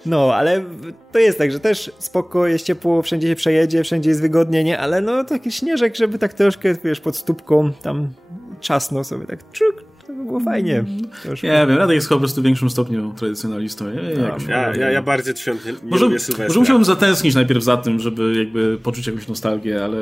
No, ale to jest tak, że też spoko, jest ciepło, wszędzie się przejedzie, wszędzie jest wygodnie, nie? Ale no taki śnieżek, żeby tak troszkę, wiesz, pod stópką tam czasno sobie tak czuk, to by było fajnie. Już nie wiem, Radek jest po prostu w większym stopniu tradycjonalistą. Ja, no, ja, ja, ja bardziej nie może, Może musiałbym zatęsknić najpierw za tym, żeby jakby poczuć jakąś nostalgię, ale...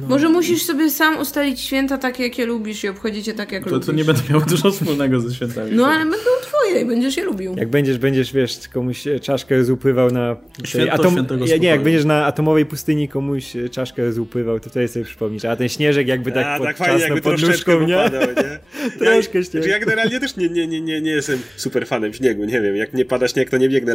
No. Może musisz sobie sam ustalić święta takie, jakie lubisz i obchodzić je tak, jak to, lubisz. To nie będę miał dużo wspólnego ze świętami. No, ale będą twoje i będziesz je lubił. Jak będziesz, będziesz, wiesz, komuś czaszkę zupływał na... Święto, atom... Nie, nie, jak będziesz na atomowej pustyni komuś czaszkę zupływał, to wtedy sobie przypomnisz. A ten śnieżek jakby tak a, pod tak fajnie, jakby pod nóżką, nie? Popadał, nie? Troszkę śniegu. Znaczy ja generalnie też nie, nie, nie, nie, nie jestem super fanem śniegu, nie wiem, jak nie pada śnieg, to nie biegnę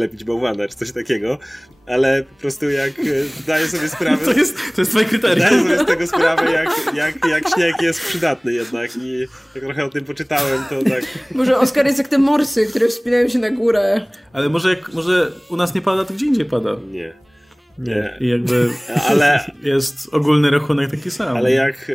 lepić bałwana, czy coś takiego, ale po prostu jak e, daję sobie sprawę... To jest, to jest twoje kryterium. Daję sobie z tego sprawę, jak, jak, jak śnieg jest przydatny jednak i jak trochę o tym poczytałem, to tak... Może Oskar jest jak te morsy, które wspinają się na górę. Ale może jak może u nas nie pada, to gdzie indziej pada? Nie. Nie. I jakby ale, jest ogólny rachunek taki sam. Ale jak,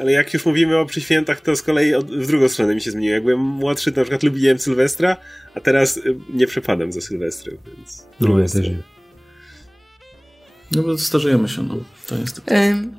ale jak już mówimy o przyświętach, to z kolei od, w drugą stronę mi się zmieniło. Jak byłem młodszy, to na przykład lubiłem Sylwestra, a teraz y, nie przepadam za Sylwestrem, więc... No, ja też nie. No bo starzejemy się, no. To jest...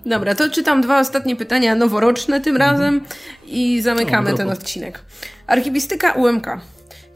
dobra, to czytam dwa ostatnie pytania noworoczne tym razem i zamykamy ten odcinek. Archibistyka UMK.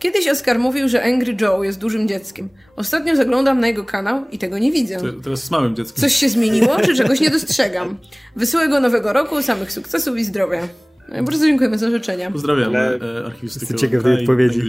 Kiedyś Oskar mówił, że Angry Joe jest dużym dzieckiem. Ostatnio zaglądam na jego kanał i tego nie widzę. teraz jest małym dzieckiem. Coś się zmieniło, czy czegoś nie dostrzegam? Wesołego nowego roku, samych sukcesów i zdrowia. No bardzo dziękujemy za życzenia. Pozdrawiamy Ale... E, archiwistykę. Ciekawe tej odpowiedzi.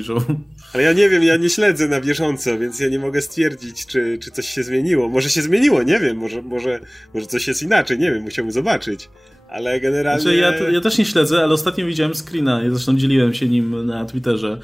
Ale ja nie wiem, ja nie śledzę na bieżąco, więc ja nie mogę stwierdzić, czy, czy coś się zmieniło. Może się zmieniło, nie wiem, może, może, może coś jest inaczej, nie wiem, musiałbym zobaczyć. Ale generalnie... Znaczy, ja, ja też nie śledzę, ale ostatnio widziałem screena i zresztą dzieliłem się nim na Twitterze.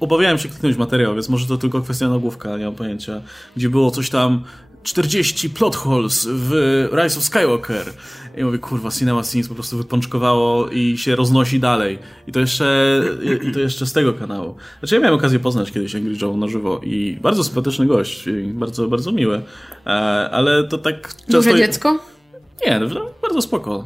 Obawiałem się kliknąć materiał, więc może to tylko kwestia nagłówka, nie mam pojęcia. Gdzie było coś tam 40 plot holes w Rise of Skywalker. I mówię, kurwa, Cinema Scenes po prostu wypączkowało i się roznosi dalej. I to jeszcze, i to jeszcze z tego kanału. Znaczy ja miałem okazję poznać kiedyś Angry Joe na żywo i bardzo sympatyczny gość i bardzo, bardzo miły. E, ale to tak często... Duże dziecko? Nie, no, bardzo spoko.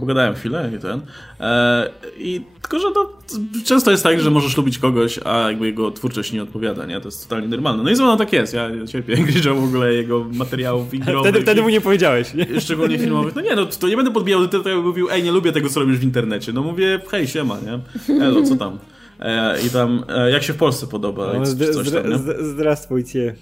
Pogadałem chwilę i ten. E, I tylko, że to często jest tak, że możesz lubić kogoś, a jakby jego twórczość nie odpowiada, nie? To jest totalnie normalne. No i zresztą tak jest. Ja cierpię Gryżą w ogóle jego materiałów igrowych. Wtedy, wtedy mu nie powiedziałeś, nie? Szczególnie filmowych. No nie, no to nie będę podbijał do tego, mówił, ej, nie lubię tego, co robisz w internecie. No mówię, hej, siema, nie? Elo, co tam? E, I tam, e, jak się w Polsce podoba? No, coś tam, Zdrastwujcie.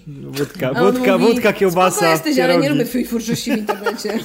Wódka, wódka, mówi, wódka, kiełbasa. Spoko jesteś, ale nie lubię twojej twórczości w internecie.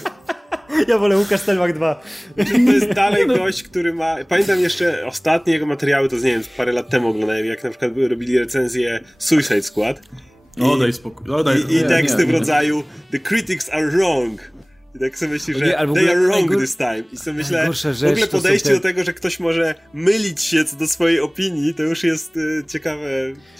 Ja wolę Łukasz Telmach 2. To jest dalej gość, który ma... Pamiętam jeszcze ostatnie jego materiały, to nie wiem, parę lat temu oglądałem, jak na przykład robili recenzję Suicide Squad. I, o, daj spokój. O, daj, i, i teksty nie, nie. w rodzaju The critics are wrong. I tak sobie myślisz, że nie, they are wrong najgór... this time. I sobie myślę, w ogóle podejście te... do tego, że ktoś może mylić się co do swojej opinii, to już jest y, ciekawe,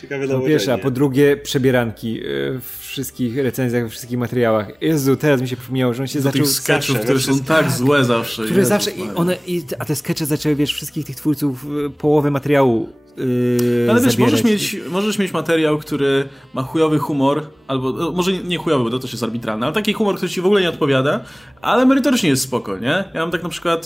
ciekawe Po pierwsze, a po drugie przebieranki y, w wszystkich recenzjach, we wszystkich materiałach. Jezu, teraz mi się przypomniało, że on się do zaczął... tych sketchów, które są tak złe zawsze. Które zawsze, i one, i, a te skecze zaczęły, wiesz, wszystkich tych twórców y, połowę materiału Yy, Ale wiesz, możesz mieć, możesz mieć materiał, który ma chujowy humor, albo no, może nie chujowy, bo to też jest arbitralne, ale taki humor, który ci w ogóle nie odpowiada, ale merytorycznie jest spoko, nie? Ja mam tak na przykład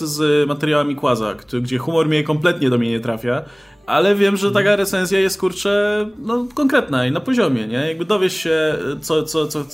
z materiałami Kłaza, gdzie humor mnie kompletnie do mnie nie trafia, ale wiem, że taka recenzja jest kurczę, no konkretna i na poziomie, nie? Jakby dowiesz się co, co, co,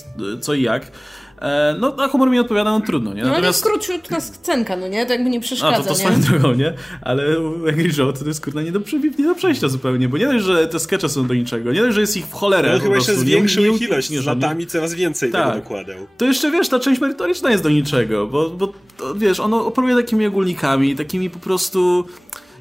co i jak. E, no, a humor mi odpowiada, no trudno, nie? Natomiast... No ale jest króciutka scenka, no nie? To jakby nie przeszkadza, A, to, to nie? swoją drogą, nie? Ale Angry Joe to jest kurna nie do, nie do przejścia zupełnie, bo nie dość, że te skecze są do niczego, nie dość, że jest ich w cholerę No chyba jeszcze zwiększył ich ilość, z latami coraz więcej tak. tego dokładał. To jeszcze, wiesz, ta część merytoryczna jest do niczego, bo, bo to, wiesz, ono operuje takimi ogólnikami, takimi po prostu...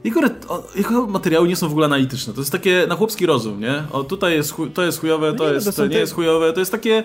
Jego, jego, materiały nie są w ogóle analityczne. To jest takie na chłopski rozum, nie? O, tutaj jest, to jest chujowe, to, no nie, jest, to nie te... jest chujowe, to jest takie...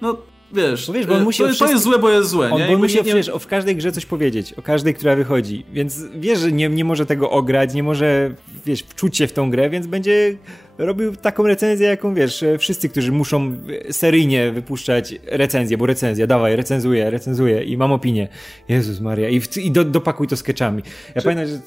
No, wiesz, wiesz bo on musi to, to jest złe, bo jest złe. On, nie? on musi nie... o każdej grze coś powiedzieć, o każdej, która wychodzi, więc wiesz, że nie, nie może tego ograć, nie może, wiesz, wczuć się w tą grę, więc będzie robił taką recenzję, jaką wiesz, wszyscy, którzy muszą seryjnie wypuszczać recenzję, bo recenzja, dawaj, recenzuję, recenzuję i mam opinię. Jezus Maria, i, i do, dopakuj to sketchami. Ja Czy pamiętam, że...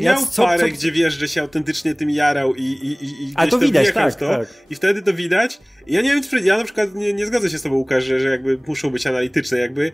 Ja miał co, parę, co... gdzie wiesz, że się autentycznie tym jarał i, i, i, i A to widać, tak, to, tak. I wtedy to widać. Ja nie wiem, ja na przykład nie, nie zgodzę się z tobą, Łukasz, że, że jakby muszą być analityczne, jakby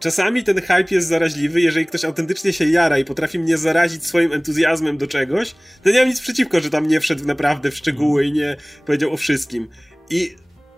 Czasami ten hype jest zaraźliwy, jeżeli ktoś autentycznie się jara i potrafi mnie zarazić swoim entuzjazmem do czegoś, to nie mam nic przeciwko, że tam nie wszedł naprawdę w szczegóły i nie powiedział o wszystkim. I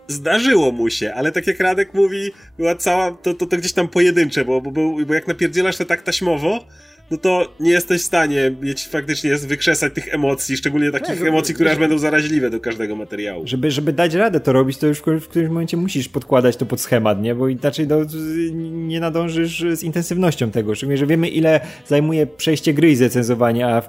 zdarzyło mu się, ale tak jak Radek mówi, była cała, to, to, to gdzieś tam pojedyncze, bo, bo, bo jak napierdzielasz to tak taśmowo, no to nie jesteś w stanie mieć faktycznie wykrzesać tych emocji, szczególnie takich tak, emocji, które aż będą zaraźliwe do każdego materiału. Żeby, żeby dać radę to robić, to już w którymś momencie musisz podkładać to pod schemat, nie? Bo inaczej do, nie nadążysz z intensywnością tego. Szczególnie, że wiemy ile zajmuje przejście gry i zrecenzowanie, a w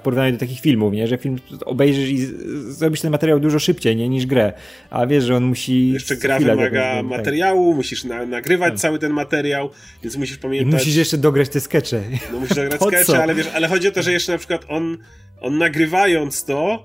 porównaniu do takich filmów, nie? Że film obejrzysz i zrobisz ten materiał dużo szybciej, nie? Niż grę. A wiesz, że on musi... Jeszcze gra wymaga tak. materiału, musisz na, nagrywać tak. cały ten materiał, więc musisz pamiętać... I musisz jeszcze dograć te skecze. No musisz dograć skecze, ale wiesz, ale chodzi o to, że jeszcze na przykład on, on nagrywając to,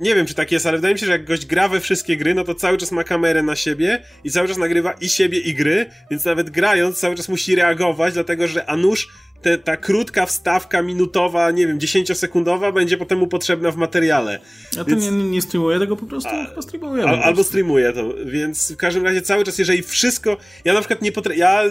nie wiem czy tak jest, ale wydaje mi się, że jak gość gra we wszystkie gry, no to cały czas ma kamerę na siebie i cały czas nagrywa i siebie i gry, więc nawet grając cały czas musi reagować, dlatego że a nuż te, ta krótka wstawka minutowa, nie wiem, dziesięciosekundowa będzie potem mu potrzebna w materiale. A więc... nie, nie streamuje tego po prostu? A, streamuje. Al, albo streamuje to, więc w każdym razie cały czas, jeżeli wszystko, ja na przykład nie potrafię, ja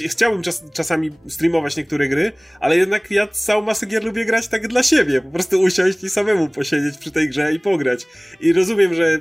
y, chciałbym czas, czasami streamować niektóre gry, ale jednak ja całą masę gier lubię grać tak dla siebie, po prostu usiąść i samemu posiedzieć przy tej grze i pograć. I rozumiem, że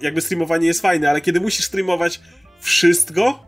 jakby streamowanie jest fajne, ale kiedy musisz streamować wszystko,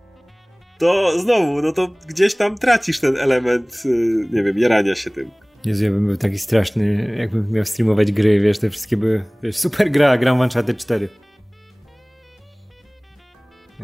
to znowu, no to gdzieś tam tracisz ten element, y, nie wiem, jarania się tym. Jezu, ja bym był taki straszny, jakbym miał streamować gry, wiesz, te wszystkie były, wiesz, super gra, gram Uncharted 4.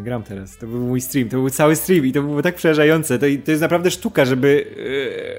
Gram teraz, to był mój stream, to był cały stream i to było tak przerażające, to, to jest naprawdę sztuka, żeby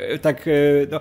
yy, tak, yy, no...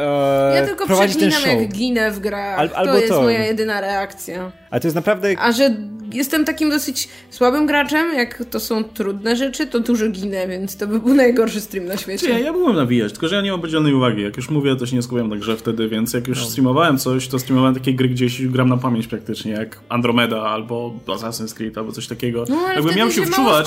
Yy, ja tylko przeklinam jak ginę w grach, Al, to jest to. moja jedyna reakcja. Ale to jest naprawdę... A że jestem takim dosyć słabym graczem, jak to są trudne rzeczy, to dużo ginę, więc to by był najgorszy stream na świecie. Ja, ja byłem nawijać, tylko że ja nie mam podzielonej uwagi. Jak już mówię, to się nie skupiam na grze wtedy, więc jak już no. streamowałem coś, to streamowałem takie gry, gdzieś gram na pamięć praktycznie, jak Andromeda albo Assassin's Creed albo coś takiego. No ale Jakby miał się, się wczuwać.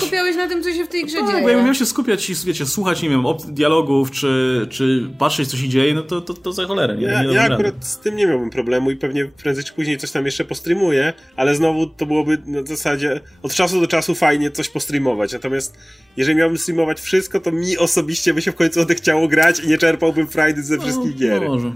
skupiałeś na tym, co się w tej grze no, dzieje. Bo miał się skupiać i wiecie, słuchać, nie wiem, dialogów, czy, czy patrzeć, co się dzieje, no to, to, to za cholerę. Nie, ja, nie ja akurat z tym nie miałbym problemu i pewnie prędzej czy później coś tam jeszcze postreamuję, ale znowu to byłoby na zasadzie od czasu do czasu fajnie coś postreamować. Natomiast jeżeli miałbym streamować wszystko, to mi osobiście by się w końcu odechciało grać i nie czerpałbym frajdy ze wszystkich no, gier. Może.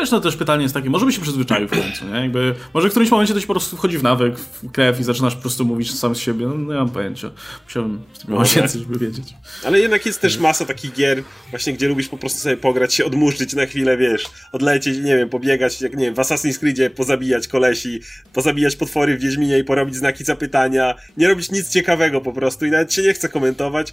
Wiesz, no też pytanie jest takie, może by się przyzwyczaił w końcu, nie? Jakby, może w którymś momencie to się po prostu wchodzi w nawyk, w krew i zaczynasz po prostu mówić sam z siebie. No, no ja mam pojęcia. Musiałbym więcej, żeby wiedzieć. Ale jednak jest też masa takich gier, właśnie gdzie lubisz po prostu sobie pograć, się odmurzyć na chwilę, wiesz, odlecieć, nie wiem, pobiegać, jak nie wiem, w Assassin's Creedzie pozabijać kolesi, pozabijać potwory w Wiedźminie i porobić znaki zapytania, nie robić nic ciekawego po prostu i nawet się nie chce komentować,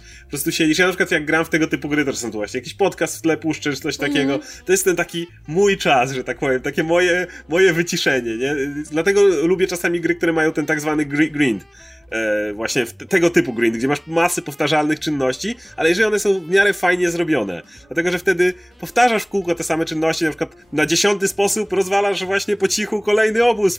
po prostu siedzisz. Ja na przykład jak gram w tego typu gry, to są to właśnie jakiś podcast w tle puszczę, czy coś takiego, mm. to jest ten taki mój czas czas, że tak powiem, takie moje, moje wyciszenie, nie? Dlatego lubię czasami gry, które mają ten tak zwany grind. E, właśnie tego typu grind, gdzie masz masy powtarzalnych czynności, ale jeżeli one są w miarę fajnie zrobione. Dlatego, że wtedy powtarzasz w kółko te same czynności, na przykład na dziesiąty sposób rozwalasz właśnie po cichu kolejny obóz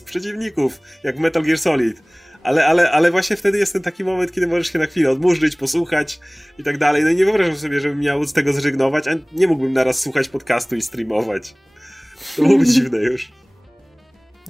przeciwników, jak w Metal Gear Solid ale, ale, ale właśnie wtedy jest ten taki moment, kiedy możesz się na chwilę odmurzyć, posłuchać i tak dalej. No i nie wyobrażam sobie, żebym miał z tego zrezygnować, a nie mógłbym naraz słuchać podcastu i streamować. To byłoby dziwne już.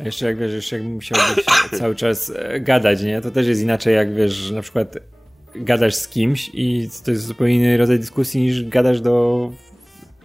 A jeszcze jak wiesz, jeszcze jakbym musiał być cały czas e, gadać, nie? To też jest inaczej, jak wiesz, że na przykład gadasz z kimś i to jest zupełnie inny rodzaj dyskusji niż gadasz do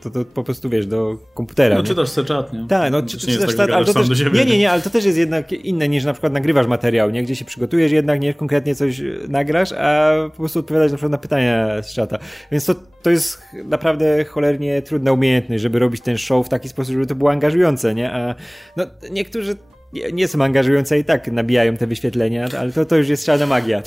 to, to po prostu wiesz, do komputera. No nie? czytasz se czat, nie? Tak, no czy, czytasz tak, ale to też, nie, nie, nie, ale to też jest jednak inne niż na przykład nagrywasz materiał, nie? Gdzie się przygotujesz jednak, nie konkretnie coś nagrasz, a po prostu odpowiadasz na przykład na pytania z czata. Więc to, to jest naprawdę cholernie trudna umiejętność, żeby robić ten show w taki sposób, żeby to było angażujące, nie? A no, niektórzy nie, nie są angażujące i tak nabijają te wyświetlenia, ale to, to już jest czarna magia.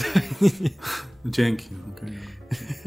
Dzięki. Okay.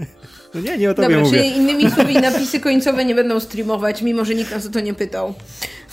No nie, nie o tobie Dobra, mówię. czyli innymi słowy napisy końcowe nie będą streamować, mimo że nikt nas o to nie pytał.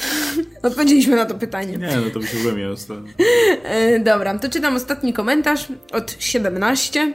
Odpowiedzieliśmy na to pytanie. Nie, no to by się w ogóle nie Dobra, to czytam ostatni komentarz od 17.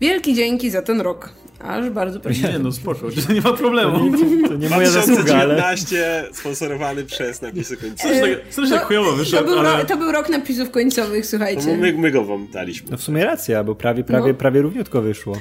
Wielki dzięki za ten rok. Aż bardzo proszę. Nie, no spoko, to nie ma problemu. To nie, to nie moja zasługa, ale... 2019 sponsorowany przez napisy końcowe. Strasznie tak chujowo wyszedł, to, był ale... to był rok napisów końcowych, słuchajcie. My, my go wam daliśmy. No w sumie racja, bo prawie, prawie, no. prawie równiutko wyszło.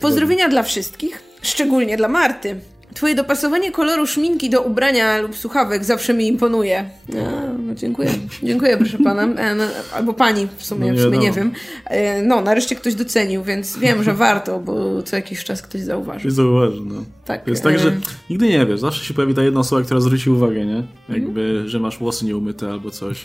Pozdrowienia dla wszystkich, szczególnie dla Marty. Twoje dopasowanie koloru szminki do ubrania lub słuchawek zawsze mi imponuje. A, no dziękuję. Dziękuję, proszę pana. E, no, albo pani, w sumie, no w sumie nie wiem. E, no, nareszcie ktoś docenił, więc wiem, że warto, bo co jakiś czas ktoś zauważy. Ktoś zauważy, no. Tak. Jest tak, że e, nigdy nie wiesz. Zawsze się pojawi ta jedna osoba, która zwróci uwagę, nie? Jakby, mm. że masz włosy nieumyte albo coś.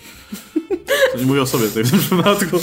To nie mówię o sobie tutaj w tym przypadku.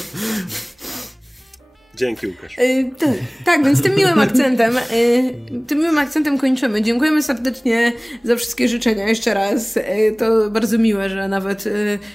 Dzięki, Łukasz. Yy, tak, tak, więc tym miłym akcentem, yy, tym miłym akcentem kończymy. Dziękujemy serdecznie za wszystkie życzenia jeszcze raz. Yy, to bardzo miłe, że nawet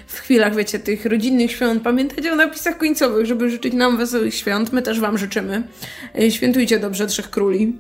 w chwilach, wiecie, tych rodzinnych świąt pamiętacie o napisach końcowych, żeby życzyć nam wesołych świąt. My też wam życzymy. Świętujcie dobrze Trzech Króli.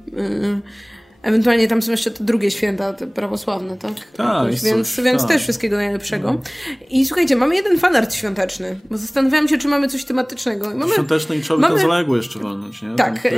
Ewentualnie tam są jeszcze te drugie święta, te prawosławne, tak? Tak. Więc, więc tak. też wszystkiego najlepszego. No. I słuchajcie, mamy jeden fanart świąteczny, bo zastanawiałam się, czy mamy coś tematycznego. Mamy, Świąteczny i trzeba mamy... tam zaległo jeszcze walnąć, nie? Tak. E,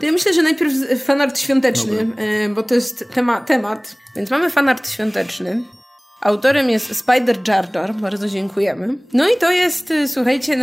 to ja myślę, że najpierw fanart świąteczny, Dobra. E, bo to jest tema, temat. Więc mamy fanart świąteczny. Autorem jest Spider Jar Jar, bardzo dziękujemy. No i to jest, y, słuchajcie,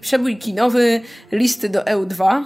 przebój kinowy listy do EU2.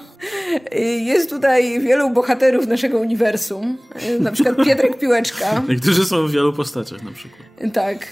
Y, jest tutaj wielu bohaterów naszego uniwersum, y, na przykład Pietrek Piłeczka. Niektórzy są w wielu postaciach na przykład. Tak.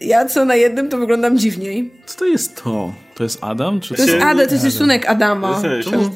Ja co na jednym to wyglądam dziwniej. Co to jest to? To jest Adam? Czy to jest Adam, to jest rysunek Adama. Czemu,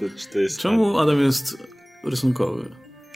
czemu Adam jest rysunkowy?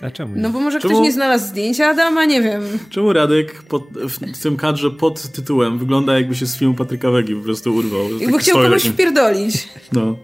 A czemu? No bo może czemu... ktoś nie znalazł zdjęcia Adama, nie wiem. Czemu Radek pod, w tym kadrze pod tytułem wygląda jakby się z filmu Patryka Wegi po prostu urwał? Jakby chciał kogoś takim... wpierdolić. No.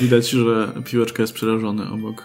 Widać, że piłeczka jest przerażony obok.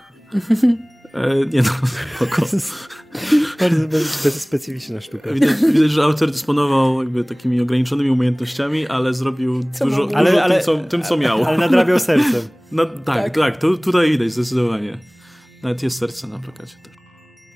E, nie no, spoko. Bardzo bez, bezspecyficzna sztuka. Widać, widać, że autor dysponował jakby takimi ograniczonymi umiejętnościami, ale zrobił co dużo, dużo ale, ale, tym, co, tym, co miał. Ale nadrabiał sercem. No, tak, tak, tak tu, tutaj widać zdecydowanie. Nawet jest serce na plakacie też.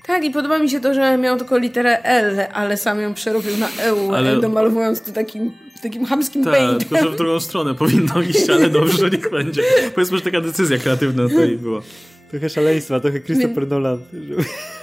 Tak, i podoba mi się to, że miał tylko literę L, ale sam ją przerobił na EU, ale... domalowując to takim, takim hamskim tak, paintem. tylko że w drugą stronę powinno iść, ale dobrze, że niech będzie. Powiedzmy, że taka decyzja kreatywna tutaj była. Trochę szaleństwa, trochę Christopher Więc... Nolan.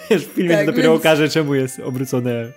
Wiesz, w filmie tak, dopiero więc... okaże, czemu jest obrócone.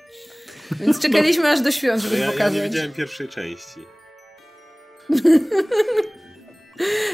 Więc czekaliśmy aż do świąt, żeby ja, pokazać. Ja nie widziałem pierwszej części.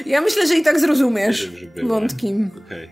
ja myślę, że i tak zrozumiesz wiem, wątkiem. Okay.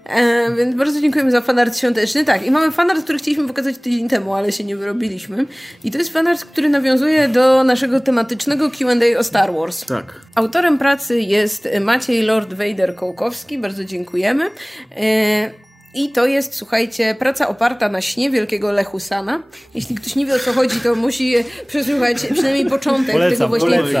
E, więc bardzo dziękujemy za fanart świąteczny. Tak, i mamy fanart, który chcieliśmy pokazać tydzień temu, ale się nie wyrobiliśmy. I to jest fanart, który nawiązuje do naszego tematycznego Q&A o Star Wars. Tak. Autorem pracy jest Maciej Lord Vader Kołkowski, bardzo dziękujemy. E, i to jest, słuchajcie, praca oparta na śnie wielkiego Lechusana. Jeśli ktoś nie wie o co chodzi, to musi przesłuchać przynajmniej początek polecam, tego właśnie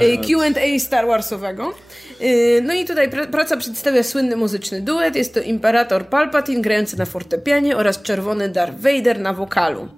e, Q&A Star Warsowego. Y, no i tutaj praca przedstawia słynny muzyczny duet. Jest to Imperator Palpatine grający na fortepianie oraz czerwony Darth Vader na wokalu.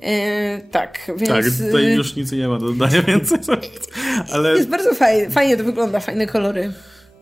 E, tak, więc... Tak, tutaj y, już nic nie ma do dodania więcej. Ale... Jest bardzo fajnie, fajnie to wygląda, fajne kolory.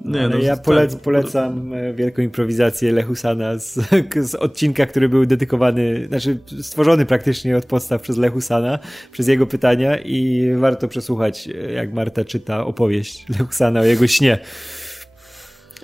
Nie, no, ja polec, polecam e, wielką improwizację Lechusana z, z odcinka, który był dedykowany, znaczy stworzony praktycznie od podstaw przez Lechusana, przez jego pytania i warto przesłuchać, e, jak Marta czyta opowieść Lechusana o jego śnie.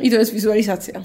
I to jest wizualizacja.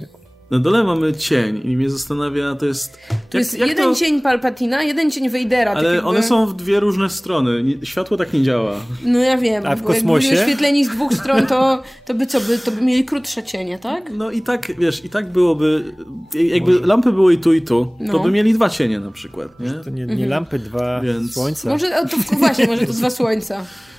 Na dole mamy cień i mnie zastanawia, to jest... To jest jak jeden to... cień Palpatina, jeden cień Vadera. Ale tak jakby... one są w dwie różne strony. Światło tak nie działa. No ja wiem. A w kosmosie? Jakby oświetleni z dwóch stron, to, to by co, by, to by mieli krótsze cienie, tak? No i tak, wiesz, i tak byłoby... Jakby Może. lampy były i tu, i tu, no. to by mieli dwa cienie na przykład, nie? To nie, nie mhm. lampy, dwa Więc... słońca. Może, to, właśnie, może to dwa słońca.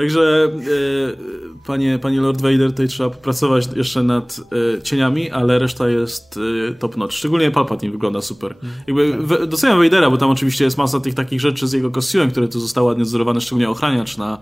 Także e, panie, panie Lord Vader, tutaj trzeba pracować jeszcze nad e, cieniami, ale reszta jest e, top notch. Szczególnie Palpatine wygląda super. Jakby w, doceniam Vadera, bo tam oczywiście jest masa tych takich rzeczy z jego kostiumem, które tu zostały ładnie wzorowane, szczególnie ochraniacz na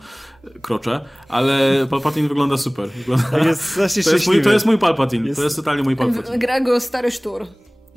krocze, ale Palpatine wygląda super. Wygląda, to, jest, to, jest mój, to jest mój Palpatine. Jest... To jest totalnie mój Palpatine. Gra go stary sztur.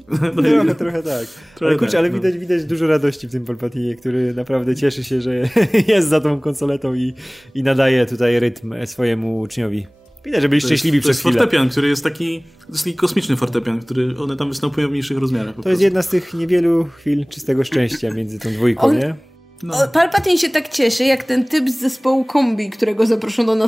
No trochę, trochę tak. Trochę ale kurczę, tak, ale no. widać, widać dużo radości w tym Palpatinie, który naprawdę cieszy się, że jest za tą konsoletą i, i nadaje tutaj rytm swojemu uczniowi. Widać, że byli szczęśliwi jest, przez chwilę. To jest fortepian, który jest taki, to jest taki kosmiczny fortepian, który one tam występują w mniejszych rozmiarach. To jest jedna z tych niewielu chwil czystego szczęścia między tą dwójką, On... nie? No. Palpatine się tak cieszy, jak ten typ z zespołu Kombi, którego zaproszono na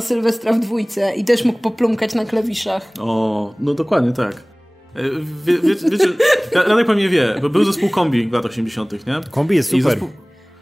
Sylwestra w dwójce i też mógł poplumkać na klawiszach. O, no dokładnie tak. E, wie, wie, wiecie, Radek pewnie wie, bo był zespół Kombi w latach 80., nie? Kombi jest super. Zespół,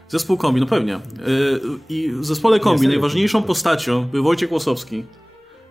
zespół Kombi, no pewnie. E, I w zespole Kombi najważniejszą postacią był Wojciech Łosowski.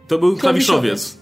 To był klawiszowiec.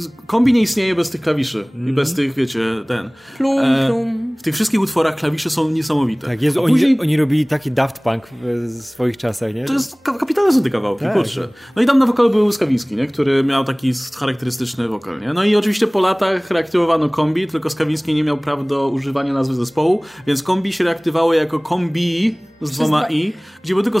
Kombi nie istnieje bez tych klawiszy mm. i mhm. bez tych, wiecie, ten. Plum, e, plum. W tych wszystkich utworach klawisze są niesamowite. Tak, jest, później... oni, oni robili taki Daft Punk w swoich czasach, nie? To jest kapitalne są te kawałki, tak. kurczę. No i tam na wokalu był Skawiński, nie? Który miał taki charakterystyczny wokal, nie? No i oczywiście po latach reaktywowano Kombi, tylko Skawiński nie miał praw do używania nazwy zespołu, więc Kombi się reaktywało jako Kombi z dwoma i, gdzie był tylko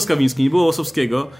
Skawiński, nie było Osowskiego.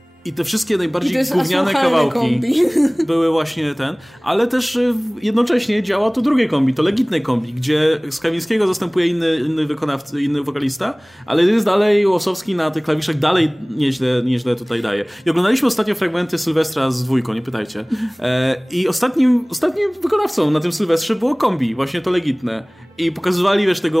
I te wszystkie najbardziej gówniane kawałki kombi. były właśnie ten, ale też y, jednocześnie działa to drugie kombi, to legitne kombi, gdzie Skawińskiego zastępuje inny, inny wykonawca, inny wokalista, ale jest dalej Łosowski na tych klawiszach dalej nieźle, nieźle tutaj daje. I oglądaliśmy ostatnio fragmenty Sylwestra z dwójką, nie pytajcie. E, I ostatnim, ostatnim wykonawcą na tym Sylwestrze było kombi, właśnie to legitne. I pokazywali, wiesz, tego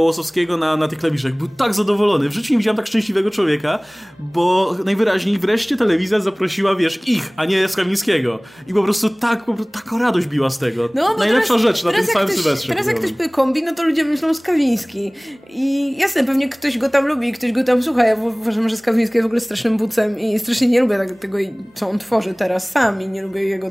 Łosowskiego na, na tych klawiszach. Był tak zadowolony. W życiu nie widziałem tak szczęśliwego człowieka, bo najwyraźniej wreszcie telewizja zaprosiła, wiesz, ich, a nie Skawińskiego. I po prostu tak, po prostu, taką radość biła z tego. No, Najlepsza teraz, rzecz na tym samym ktoś, Sylwestrze. Teraz jak ktoś powie kombi, no to ludzie myślą Skawiński. I jasne, pewnie ktoś go tam lubi, ktoś go tam słucha. Ja uważam, że Skawiński jest w ogóle strasznym bucem i strasznie nie lubię tak, tego, co on tworzy teraz sam i nie lubię jego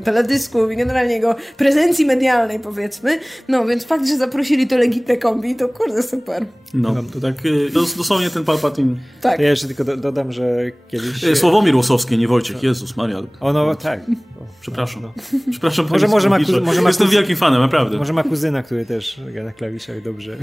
teledysków i generalnie jego prezencji medialnej, powiedzmy. No, więc fakt, że zaprosili to legitne kombi, to kurde super. No, to tak y, dosłownie ten Palpatine. Tak. Ja jeszcze tylko dodam, że kiedyś... Y, Sławomir Łosowski, nie Wojciech, Jezus Maria. Ono, tak. Przepraszam. No. Przepraszam, może, może, ma, może ma Jestem wielkim fanem, naprawdę. Może ma kuzyna, który też gra na klawiszach dobrze.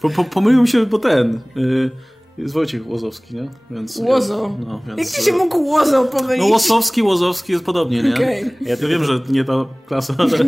Po, po, pomylił się, bo ten... Y Jest Wojciech Łozowski, nie? Więc, Łozo. No, więc, Jak ci się mógł Łozo pomylić? No Łosowski, Łozowski jest podobnie, nie? Okay. Ja, ja wiem, że nie ta klasa, ale...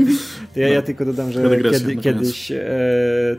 Ja, ja tylko dodam, że kiedy, kiedyś e,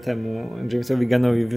temu Jamesowi Ganowi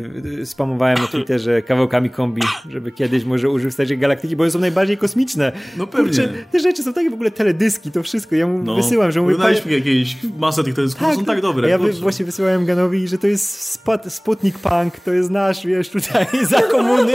spamowałem na Twitterze kawałkami kombi, żeby kiedyś może użył Starej Galaktyki, bo one są najbardziej kosmiczne. No pewnie. Kurczę, te rzeczy są takie w ogóle teledyski, to wszystko. Ja mu no. wysyłam, że mówię... Wydaliśmy jakieś masę tych teledysków, tak, są tak dobre. Ja właśnie wysyłałem Ganowi, że to jest Sputnik Punk, to jest nasz, wiesz, tutaj za komuny.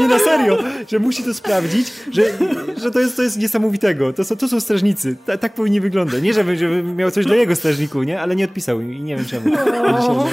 Nie na serio, że musi to sprawdzić, że, że to, jest, to jest niesamowitego. To są, to są strażnicy. Ta, tak powinni wyglądać. Nie, żeby, żeby miał coś dla jego strażników, nie? Ale nie odpisał i nie wiem czemu.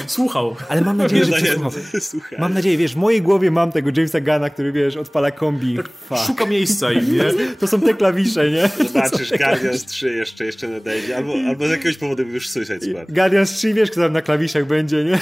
Słuchał. Ale mam nadzieję, że przesłuchał. Mam nadzieję, wiesz, w mojej głowie mam tego Jamesa Gana, który, wiesz, odpala kombi. Tak, szuka miejsca i nie? To są te klawisze, nie? Zobaczysz, Guardians 3 jeszcze, jeszcze nadejdzie. Albo, albo z jakiegoś powodu już Squad. Guardians 3, wiesz, kto tam na klawiszach będzie, nie?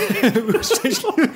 Szczęśliwy.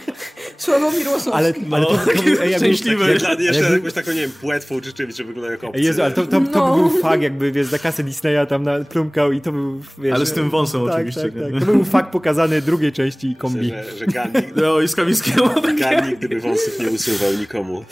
Sławomir Łosowski. Ale, ale to, to, to był, szczęśliwy. Taki, jeszcze jakby... jakąś taką, nie wiem, płetwą czy czymś, żeby wyglądał jak opcja. Jezu, ale to, to, to no. był fakt, jakby, wiesz, za kasę Disneya tam na, plumkał i to był, wiesz... Ale z tym wąsem tak, oczywiście. Tak, tak. To był fakt pokazany drugiej części kombi. Myślę, że, że nigdy, no, i z Gun nigdy by wąsów nie usuwał nikomu.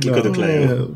Tylko no, doklejał.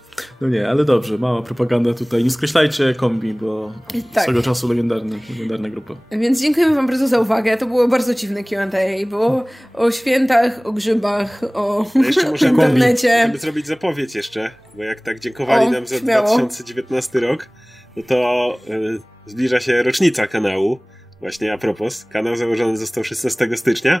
No nie, ale dobrze, mała propaganda tutaj. Nie skreślajcie kombi, bo tak. swego czasu legendarny, legendarna grupa. Więc dziękujemy wam bardzo za uwagę. To było bardzo dziwne Q&A. Było o świętach, o grzybach, o no jeszcze może internecie. Żeby zrobić zapowiedź jeszcze, bo jak tak dziękowali o, nam za śmiało. 2019 rok, no to yy, zbliża się rocznica kanału. Właśnie a propos, kanał założony został 16 stycznia,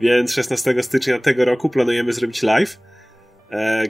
więc 16 stycznia tego roku planujemy zrobić live e,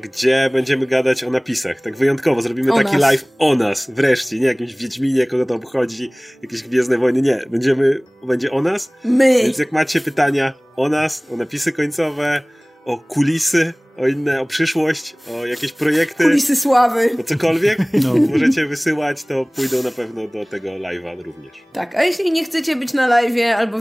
gdzie będziemy gadać o napisach. Tak wyjątkowo zrobimy o taki nas. live o nas, wreszcie, nie jakimś Wiedźminie, kogo to obchodzi, jakieś Gwiezdne Wojny, nie. Będziemy, będzie o nas. My! Więc jak macie pytania o nas, o napisy końcowe, o kulisy, o inne, o przyszłość, o jakieś projekty. Kulisy sławy. O cokolwiek, no. możecie wysyłać, to pójdą na pewno do tego live'a również. Tak, a jeśli nie chcecie być na live'ie, albo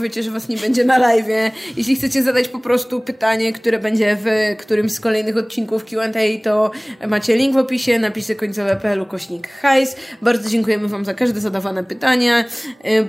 wiecie, że was nie będzie na live'ie, jeśli chcecie zadać po prostu pytanie, które będzie w którymś z kolejnych odcinków Q&A, to macie link w opisie, napisy końcowe.pl kośnik hajs. Bardzo dziękujemy wam za każde zadawane pytania.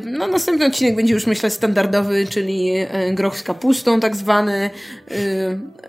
No, następny odcinek będzie już myślę standardowy, czyli e, groch z kapustą tak zwany.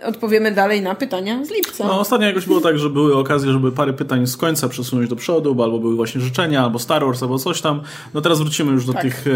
Odpowiemy dalej na pytania pytania z lipca. No, ostatnio jakoś było tak, że były okazje, żeby parę pytań z końca przesunąć do przodu, albo były właśnie życzenia, albo Star Wars, albo coś tam. No teraz wrócimy już do tak. tych e,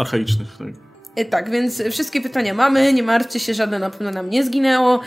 archaicznych. Tak. E, tak, więc wszystkie pytania mamy, nie martwcie się, żadne na pewno nam nie zginęło.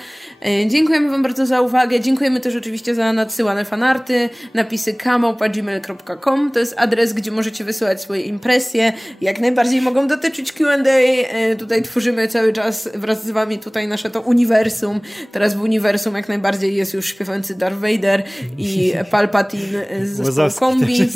E, dziękujemy Wam bardzo za uwagę, dziękujemy też oczywiście za nadsyłane fanarty, napisy kamał.gmail.com to jest adres, gdzie możecie wysyłać swoje impresje, jak najbardziej mogą dotyczyć Q&A, e, tutaj tworzymy cały czas wraz z Wami tutaj nasze to uniwersum, teraz w uniwersum jak najbardziej jest już śpiewający Darth Vader i Palpatine z zespołu Kombi.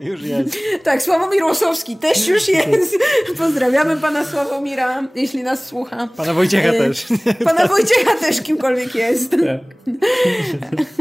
Już jest. Tak, Sławomir Łosowski też już jest. Pozdrawiamy pana Sławomira, jeśli nas słucha. Pana Wojciecha e, też. Pana Wojciecha też, kimkolwiek jest. Tak.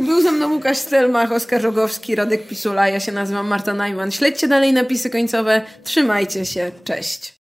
Był ze mną Łukasz Stelmach, Oskar Rogowski, Radek Pisula, ja się nazywam Marta Najman. Śledźcie dalej napisy końcowe. Trzymajcie się. Cześć.